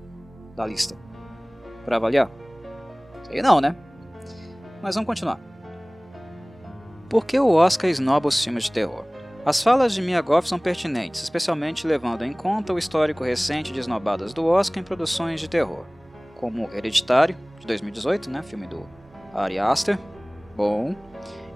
da lista para avaliar. Sei não, né? Mas vamos continuar. Por que o Oscar esnoba os filmes de terror? As falas de Mia Goff são pertinentes, especialmente levando em conta o histórico recente de esnobadas do Oscar em produções de terror, como Hereditário, de 2018, né, filme do Ari Aster, bom,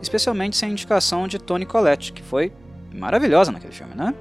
especialmente sem a indicação de Toni Collette, que foi maravilhosa naquele filme, né?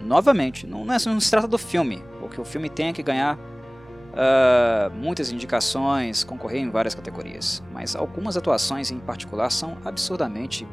Novamente, não, não, é, não se trata do filme, porque o filme tem que ganhar uh, muitas indicações, concorrer em várias categorias, mas algumas atuações em particular são absurdamente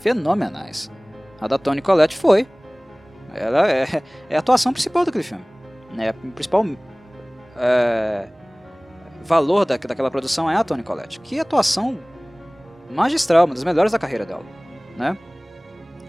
fenomenais. A da Toni Collette foi. Ela é, é a atuação principal daquele filme. É, o principal é, valor da, daquela produção é a Toni Collette. Que atuação magistral, uma das melhores da carreira dela, né?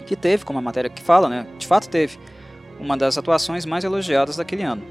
Que teve, como a matéria que fala, né? De fato teve uma das atuações mais elogiadas daquele ano.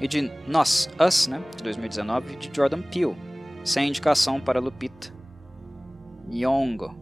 E de Nós, Us, né? De 2019, de Jordan Peele, sem indicação para Lupita Nyong'o.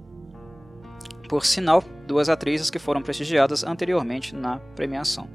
Por sinal, duas atrizes que foram prestigiadas anteriormente na premiação.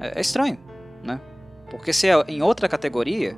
É, é estranho, né? Porque se é em outra categoria,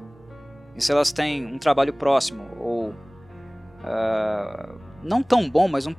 e se elas têm um trabalho próximo ou uh, não tão bom, mas um,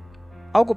algo,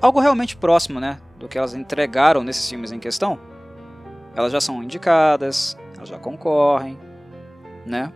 algo realmente próximo né, do que elas entregaram nesses filmes em questão, elas já são indicadas, elas já concorrem, né?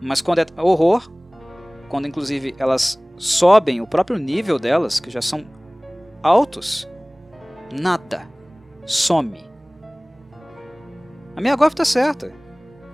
Mas quando é horror, quando inclusive elas sobem o próprio nível delas, que já são altos, nada, some. A minha Goff tá certa,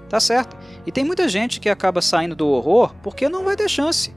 tá certa. E tem muita gente que acaba saindo do horror porque não vai ter chance.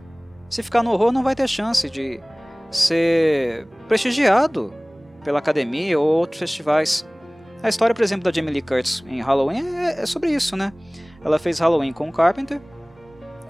Se ficar no horror, não vai ter chance de ser prestigiado pela academia ou outros festivais. A história, por exemplo, da Jamie Lee Curtis em Halloween é, é sobre isso, né? Ela fez Halloween com Carpenter.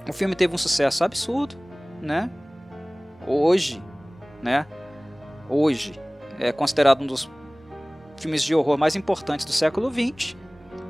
O filme teve um sucesso absurdo, né? Hoje, né? Hoje é considerado um dos filmes de horror mais importantes do século XX.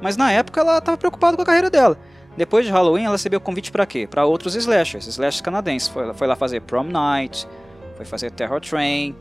Mas na época ela estava preocupada com a carreira dela. Depois de Halloween, ela recebeu convite para quê? Para outros slashers, slashers canadenses. Foi, foi lá fazer Prom Night, foi fazer Terror Train,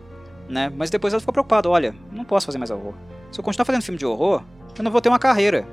né? Mas depois ela ficou preocupada, olha, não posso fazer mais horror. Se eu continuar fazendo filme de horror, eu não vou ter uma carreira.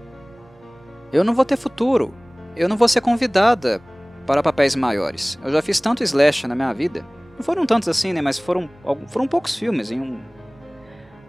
Eu não vou ter futuro. Eu não vou ser convidada para papéis maiores. Eu já fiz tanto slasher na minha vida. Não foram tantos assim, né? Mas foram, foram poucos filmes em um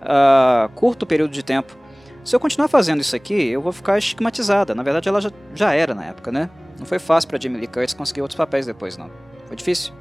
uh, curto período de tempo. Se eu continuar fazendo isso aqui, eu vou ficar estigmatizada. Na verdade, ela já, já era na época, né? Não foi fácil para Jamie Lee Curtis conseguir outros papéis depois, não. Foi difícil.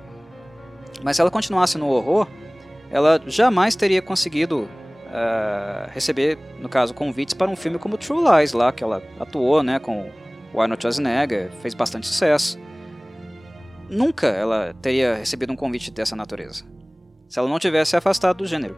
Mas se ela continuasse no horror, ela jamais teria conseguido uh, receber, no caso, convites para um filme como True Lies, lá que ela atuou, né, com o Arnold Schwarzenegger, fez bastante sucesso. Nunca ela teria recebido um convite dessa natureza, se ela não tivesse afastado do gênero.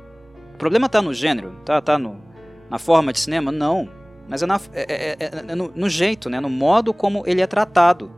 O problema está no gênero, tá, tá no, na forma de cinema? Não. Mas é, na, é, é, é, é no, no, jeito, né? no modo como ele é tratado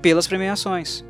pelas premiações.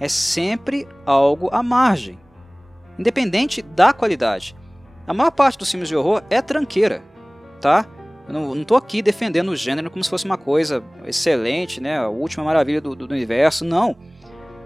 É sempre algo à margem, independente da qualidade. A maior parte dos filmes de horror é tranqueira, tá? Eu não, estou aqui defendendo o gênero como se fosse uma coisa excelente, né? A última maravilha do, do, do universo. Não.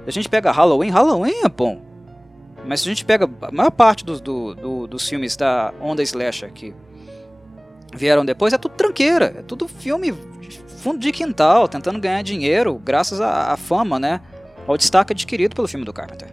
A gente pega Halloween, Halloween é bom. Mas se a gente pega a maior parte dos, do, do, dos filmes da onda slasher que vieram depois, é tudo tranqueira, é tudo filme fundo de quintal, tentando ganhar dinheiro graças à, à fama, né? ao destaque adquirido pelo filme do Carpenter.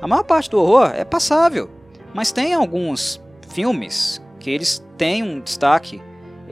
A maior parte do horror é passável, mas tem alguns filmes que eles têm um destaque,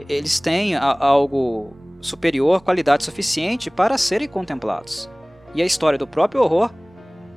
eles têm algo superior, qualidade suficiente para serem contemplados. E a história do próprio horror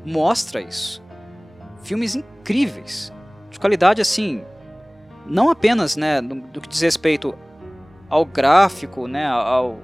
mostra isso. Filmes incríveis, de qualidade assim, não apenas né, no, do que diz respeito ao gráfico, né, ao,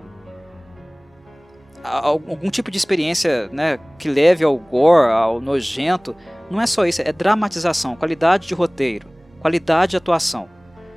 a algum tipo de experiência né, que leve ao gore, ao nojento, não é só isso, é dramatização, qualidade de roteiro, qualidade de atuação.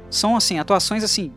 São assim atuações assim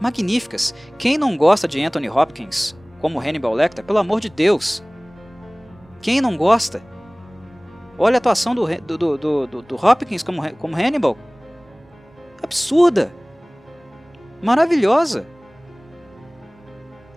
magníficas. Quem não gosta de Anthony Hopkins como Hannibal Lecter, pelo amor de Deus? Quem não gosta? Olha a atuação do, do, do, do, do Hopkins como, como Hannibal. Absurda. Maravilhosa.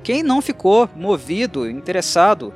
Quem não ficou movido, interessado,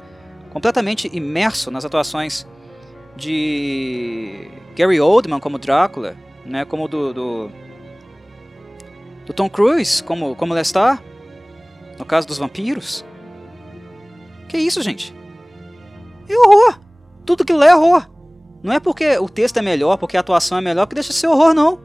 completamente imerso nas atuações de Gary Oldman como Drácula, né, como do, do, do Tom Cruise como, como Lestat, no caso dos vampiros. Que isso, gente? É horror! Tudo que lê é horror! Não é porque o texto é melhor, porque a atuação é melhor que deixa de ser horror, não.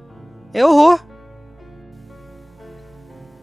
É horror.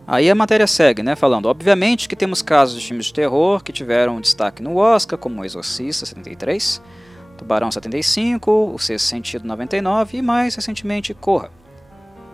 Aí a matéria segue, né, falando, obviamente que temos casos de filmes de terror que tiveram destaque no Oscar, como O Exorcista 73, Tubarão 75, O Sexto Sentido 99 e mais recentemente Corra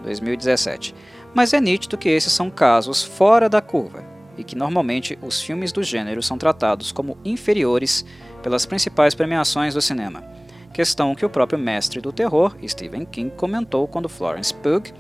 2017. Mas é nítido que esses são casos fora da curva e que normalmente os filmes do gênero são tratados como inferiores pelas principais premiações do cinema. Questão que o próprio mestre do terror, Stephen King, comentou quando Florence Pugh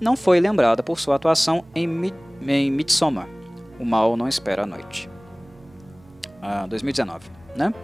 não foi lembrada por sua atuação em, Mid em Midsommar, O Mal Não Espera a Noite. Ah, 2019, né?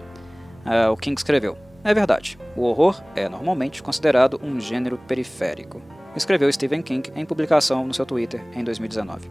Uh, o King escreveu: É verdade, o horror é normalmente considerado um gênero periférico. Escreveu Stephen King em publicação no seu Twitter em 2019.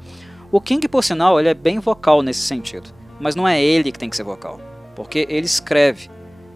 O King, por sinal, ele é bem vocal nesse sentido, mas não é ele que tem que ser vocal, porque ele escreve,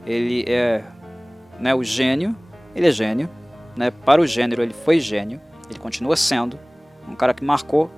ele é né, o gênio, ele é gênio, né, para o gênero ele foi gênio, ele continua sendo um cara que marcou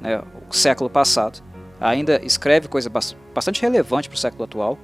né, o século passado, ainda escreve coisa bastante relevante para o século atual,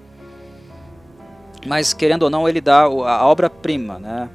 mas querendo ou não ele dá a obra-prima, né,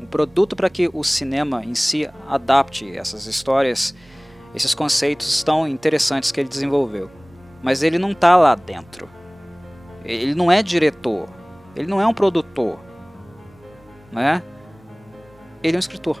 um produto para que o cinema em si adapte essas histórias, esses conceitos tão interessantes que ele desenvolveu. Mas ele não está lá dentro. Ele não é diretor. Ele não é um produtor. Né? Ele é um escritor.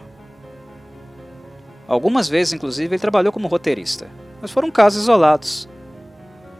Algumas vezes, inclusive, ele trabalhou como roteirista, mas foram casos isolados,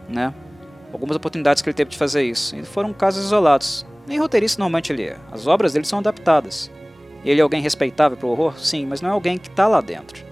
né? Algumas oportunidades que ele teve de fazer isso, e foram casos isolados. Nem roteirista normalmente ele é. As obras dele são adaptadas. Ele é alguém respeitável para o horror? Sim, mas não é alguém que está lá dentro.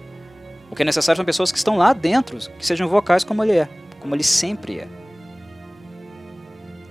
O que é necessário são pessoas que estão lá dentro, que sejam vocais como ele é, como ele sempre é.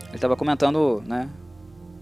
Ele estava comentando, né,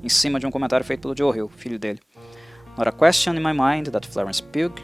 em cima de um comentário feito pelo Joe Hill, filho dele. Not a question in my mind that Florence Pugh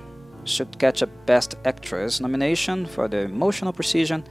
should catch a Best Actress nomination for the emotional precision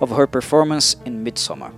of her performance in Midsommar.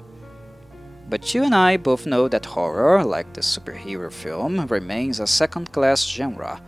But you and I both know that horror, like the superhero film, remains a second-class genre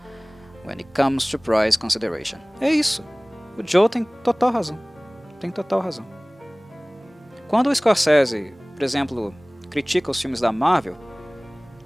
when it comes to price consideration. É isso. O Joe tem total razão. Tem total razão. Quando o Scorsese, por exemplo, critica os filmes da Marvel,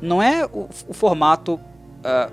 não é o, o formato uh,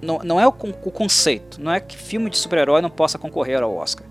não, não é o, o, conceito, não é que filme de super-herói não possa concorrer ao Oscar.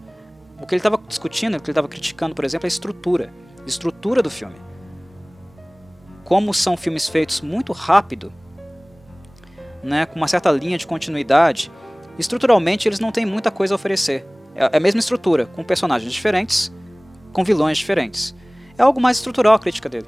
O que ele estava discutindo, o que ele estava criticando, por exemplo, é a estrutura, a estrutura do filme. Como são filmes feitos muito rápido, né, com uma certa linha de continuidade, estruturalmente eles não têm muita coisa a oferecer. É, é a mesma estrutura, com personagens diferentes, com vilões diferentes. É algo mais estrutural a crítica dele.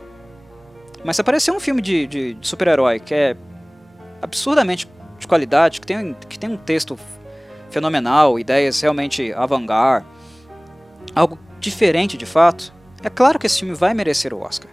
Mas se aparecer um filme de, de, de super-herói que é absurdamente de qualidade, que tem, que tem um texto fenomenal, ideias realmente avant-garde, algo diferente de fato, é claro que esse filme vai merecer o Oscar.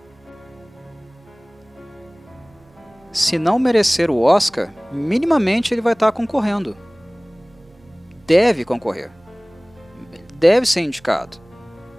Se não merecer o Oscar, minimamente ele vai estar concorrendo. Deve concorrer. Deve ser indicado.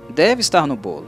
Deve estar no bolo.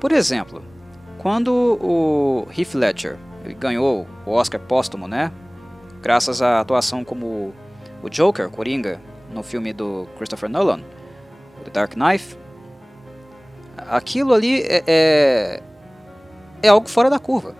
Por exemplo, quando o Heath Ledger ganhou o Oscar póstumo, né? graças à atuação como o Joker, Coringa, no filme do Christopher Nolan, The Dark Knight, aquilo ali é, é, é algo fora da curva.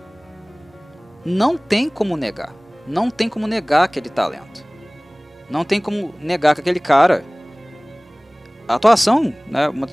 não tem como negar. Não tem como negar aquele talento. Não tem como negar que aquele cara. A atuação, né, uma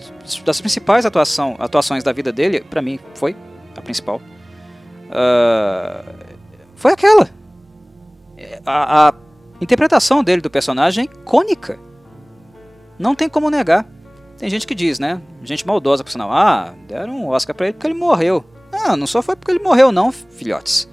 das principais atuação, atuações da vida dele, para mim, foi a principal. Uh, foi aquela. A, a interpretação dele do personagem é icônica. Não tem como negar. Tem gente que diz, né? Gente maldosa por sinal. Ah, deram um Oscar pra ele porque ele morreu. Ah, não só foi porque ele morreu, não, filhotes.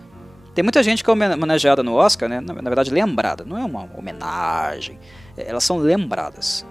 Tem muita gente que é homenageada no Oscar, né? Na, verdade, lembrada. Não é uma homenagem. É, elas são lembradas.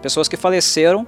Pessoas que faleceram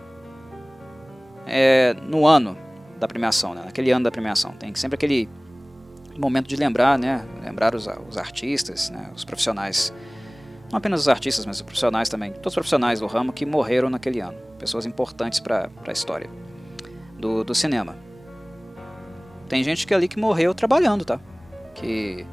é, no ano da premiação, né? naquele ano da premiação. Tem sempre aquele momento de lembrar, né? Lembrar os, os artistas, né? os profissionais. Não apenas os artistas, mas os profissionais também. Todos os profissionais do ramo que morreram naquele ano. Pessoas importantes para a história do, do cinema. Tem gente que é ali que morreu trabalhando, tá? que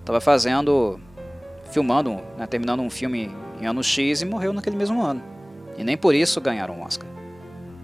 estava fazendo, filmando, né, terminando um filme em ano X e morreu naquele mesmo ano. E nem por isso ganharam um Oscar.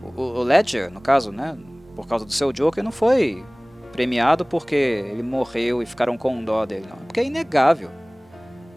O, o Ledger, no caso, né, por causa do seu Joker, não foi premiado porque ele morreu e ficaram com dó dele, não. Porque é inegável.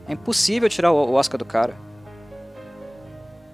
É impossível tirar o Oscar do cara.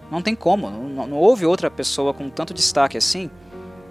Não tem como. Não, não houve outra pessoa com tanto destaque assim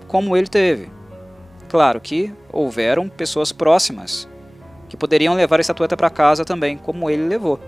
como ele teve. Claro que houveram pessoas próximas que poderiam levar a estatueta para casa também, como ele levou.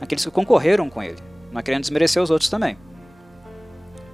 Aqueles que concorreram com ele, não querendo desmerecer os outros também.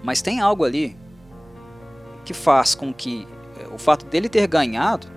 Mas tem algo ali que faz com que eh, o fato dele ter ganhado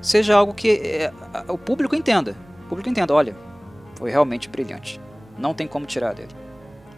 seja algo que é, o público entenda. O público entenda, olha, foi realmente brilhante. Não tem como tirar dele.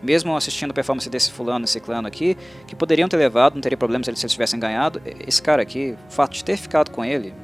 Mesmo assistindo a performance desse fulano, esse clã aqui, que poderiam ter levado, não teria problema se eles tivessem ganhado, esse cara aqui, o fato de ter ficado com ele,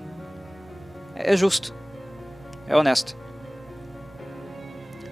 é justo, é honesto.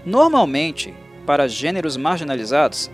Normalmente, para gêneros marginalizados,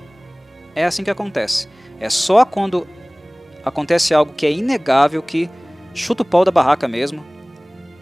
é assim que acontece. É só quando acontece algo que é inegável que chuta o pau da barraca mesmo,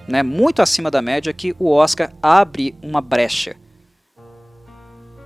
né, muito acima da média, que o Oscar abre uma brecha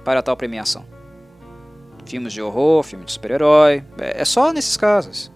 para tal premiação. Filmes de horror, filme de super-herói, é, é só nesses casos.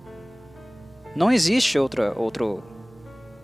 Não existe outra, outro,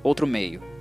outro meio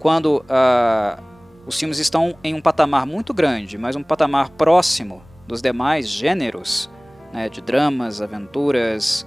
quando uh, os filmes estão em um patamar muito grande, mas um patamar próximo dos demais gêneros, né, de dramas, aventuras,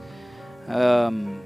um,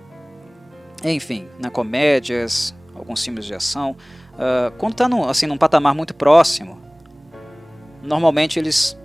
enfim, na né, comédias, alguns filmes de ação, uh, quando está assim, num patamar muito próximo, normalmente eles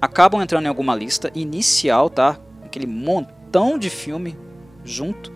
acabam entrando em alguma lista inicial, tá? Aquele montão de filme junto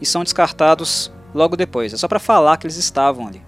e são descartados logo depois. É só para falar que eles estavam ali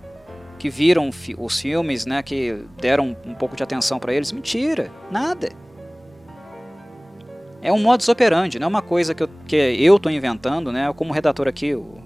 que viram os filmes, né, que deram um pouco de atenção para eles. Mentira, nada. É um modus operandi, não é uma coisa que eu, que eu tô inventando, né? Como redator aqui o,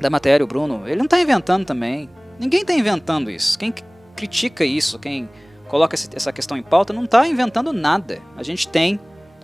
da matéria, o Bruno, ele não está inventando também. Ninguém está inventando isso. Quem critica isso, quem coloca essa questão em pauta, não está inventando nada. A gente tem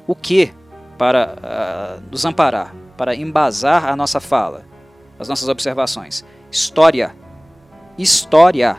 o que para uh, nos amparar, para embasar a nossa fala, as nossas observações? História história.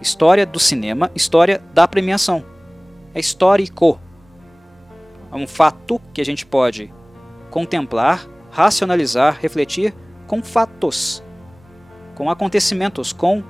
História do cinema, história da premiação. É histórico. Um fato que a gente pode contemplar, racionalizar, refletir com fatos, com acontecimentos, com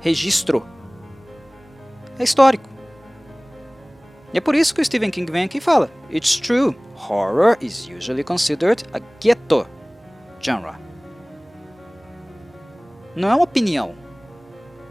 registro. É histórico. E é por isso que o Stephen King vem aqui e fala: It's true, horror is usually considered a ghetto genre. Não é uma opinião.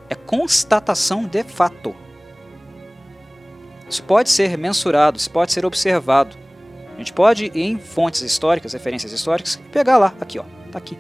É constatação de fato. Isso pode ser mensurado, isso pode ser observado. A gente pode ir em fontes históricas, referências históricas, e pegar lá, aqui ó, tá aqui.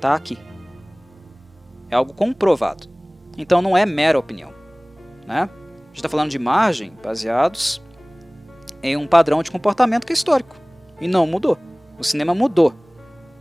Tá aqui. É algo comprovado. Então não é mera opinião. Né? A gente está falando de margem baseados em um padrão de comportamento que é histórico. E não mudou. O cinema mudou.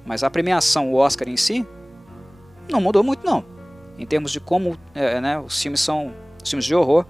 Mas a premiação, o Oscar em si, não mudou muito não. Em termos de como é, né, os filmes são, os filmes de horror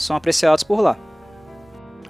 são apreciados por lá.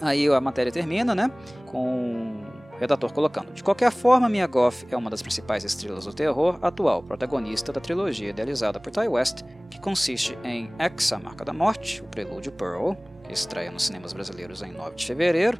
Aí a matéria termina, né, com o redator colocando: De qualquer forma, Mia Goff é uma das principais estrelas do terror atual, protagonista da trilogia idealizada por Ty West, que consiste em X, a Marca da Morte, o Prelúdio Pearl, que estreia nos cinemas brasileiros em 9 de fevereiro.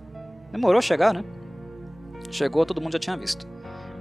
Demorou a chegar, né? Chegou, todo mundo já tinha visto.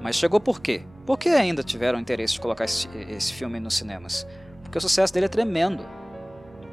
Mas chegou por quê? Por que ainda tiveram interesse de colocar esse, esse filme nos cinemas? Porque o sucesso dele é tremendo.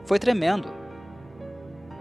Foi tremendo.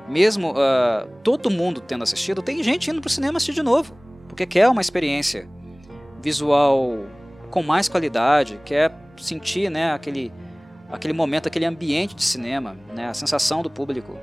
Mesmo uh, todo mundo tendo assistido, tem gente indo para o cinema assistir de novo. Porque quer uma experiência visual com mais qualidade, quer sentir né, aquele, aquele momento, aquele ambiente de cinema, né, a sensação do público,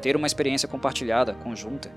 ter uma experiência compartilhada, conjunta.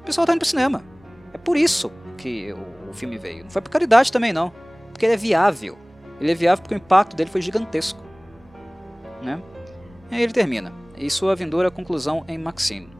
O pessoal está indo para o cinema. É por isso que o, o filme veio. Não foi por caridade também, não. Porque ele é viável. Ele é viável porque o impacto dele foi gigantesco. Né? E aí ele termina. E sua vindoura conclusão em Maxine.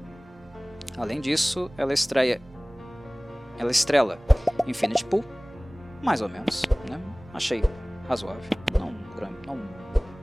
Além disso, ela estreia. Ela estrela Infinity Pool, mais ou menos. Né? Achei razoável. Não, não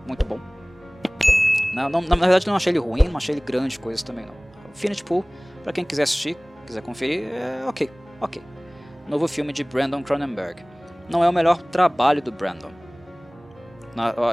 muito bom. Não, não, na verdade, não achei ele ruim, não achei ele grande coisa também não. Infinity Pool, para quem quiser assistir, quiser conferir, é ok, ok. Novo filme de Brandon Cronenberg. Não é o melhor trabalho do Brandon.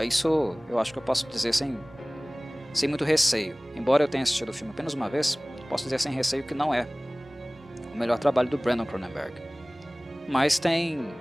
Isso eu acho que eu posso dizer sem, sem muito receio. Embora eu tenha assistido o filme apenas uma vez, posso dizer sem receio que não é o melhor trabalho do Brandon Cronenberg. Mas tem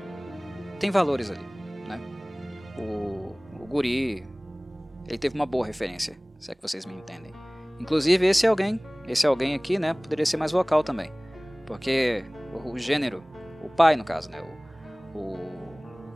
tem valores ali, né? O, o Guri, ele teve uma boa referência, se é que vocês me entendem. Inclusive esse alguém, esse alguém aqui, né, poderia ser mais vocal também, porque o, o gênero, o pai no caso, né, o, o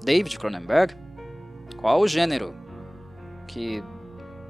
David Cronenberg, qual o gênero que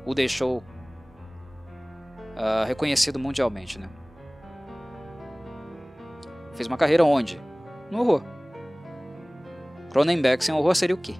o deixou uh, reconhecido mundialmente, né? Fez uma carreira onde? No horror. Cronenberg sem horror seria o quê?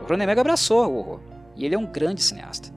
O Cronenberg abraçou o horror. E ele é um grande cineasta.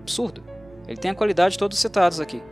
Absurdo. Ele tem a qualidade de todos citados aqui.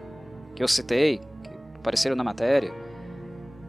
Que eu citei, que apareceram na matéria.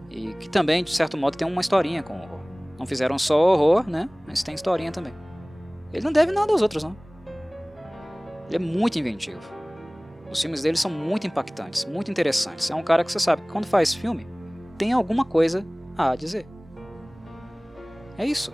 E que também, de certo modo, tem uma historinha com o horror. Não fizeram só horror, né? Mas tem historinha também. Ele não deve nada aos outros, não. Ele é muito inventivo. Os filmes dele são muito impactantes, muito interessantes. É um cara que você sabe que quando faz filme, tem alguma coisa a dizer. É isso.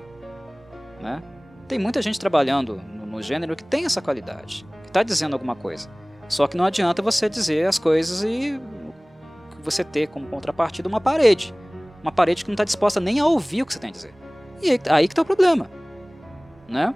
Né? Tem muita gente trabalhando no, gênero que tem essa qualidade, que está dizendo alguma coisa. Só que não adianta você dizer as coisas e você ter como contrapartida uma parede. Uma parede que não está disposta nem a ouvir o que você tem a dizer. E aí, aí que está o problema. Né?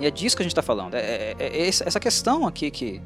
E é disso que a gente está falando. É, é, é, é essa questão aqui que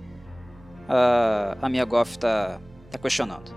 a, a minha Goff está tá questionando.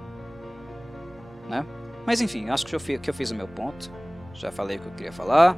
Né? Mas enfim, acho que eu, fiz, que eu fiz o meu ponto. Já falei o que eu queria falar.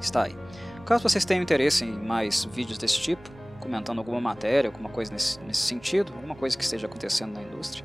Está aí. Caso vocês tenham interesse em mais vídeos desse tipo, comentando alguma matéria, alguma coisa nesse, nesse sentido, alguma coisa que esteja acontecendo na indústria,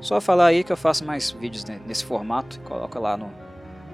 só falar aí que eu faço mais vídeos nesse formato e coloco lá no,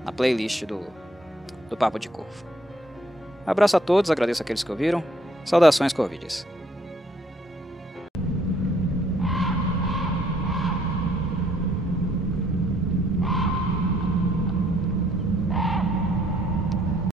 na playlist do, do Papo de Corvo. Abraço a todos, agradeço aqueles que ouviram. Saudações Corvides.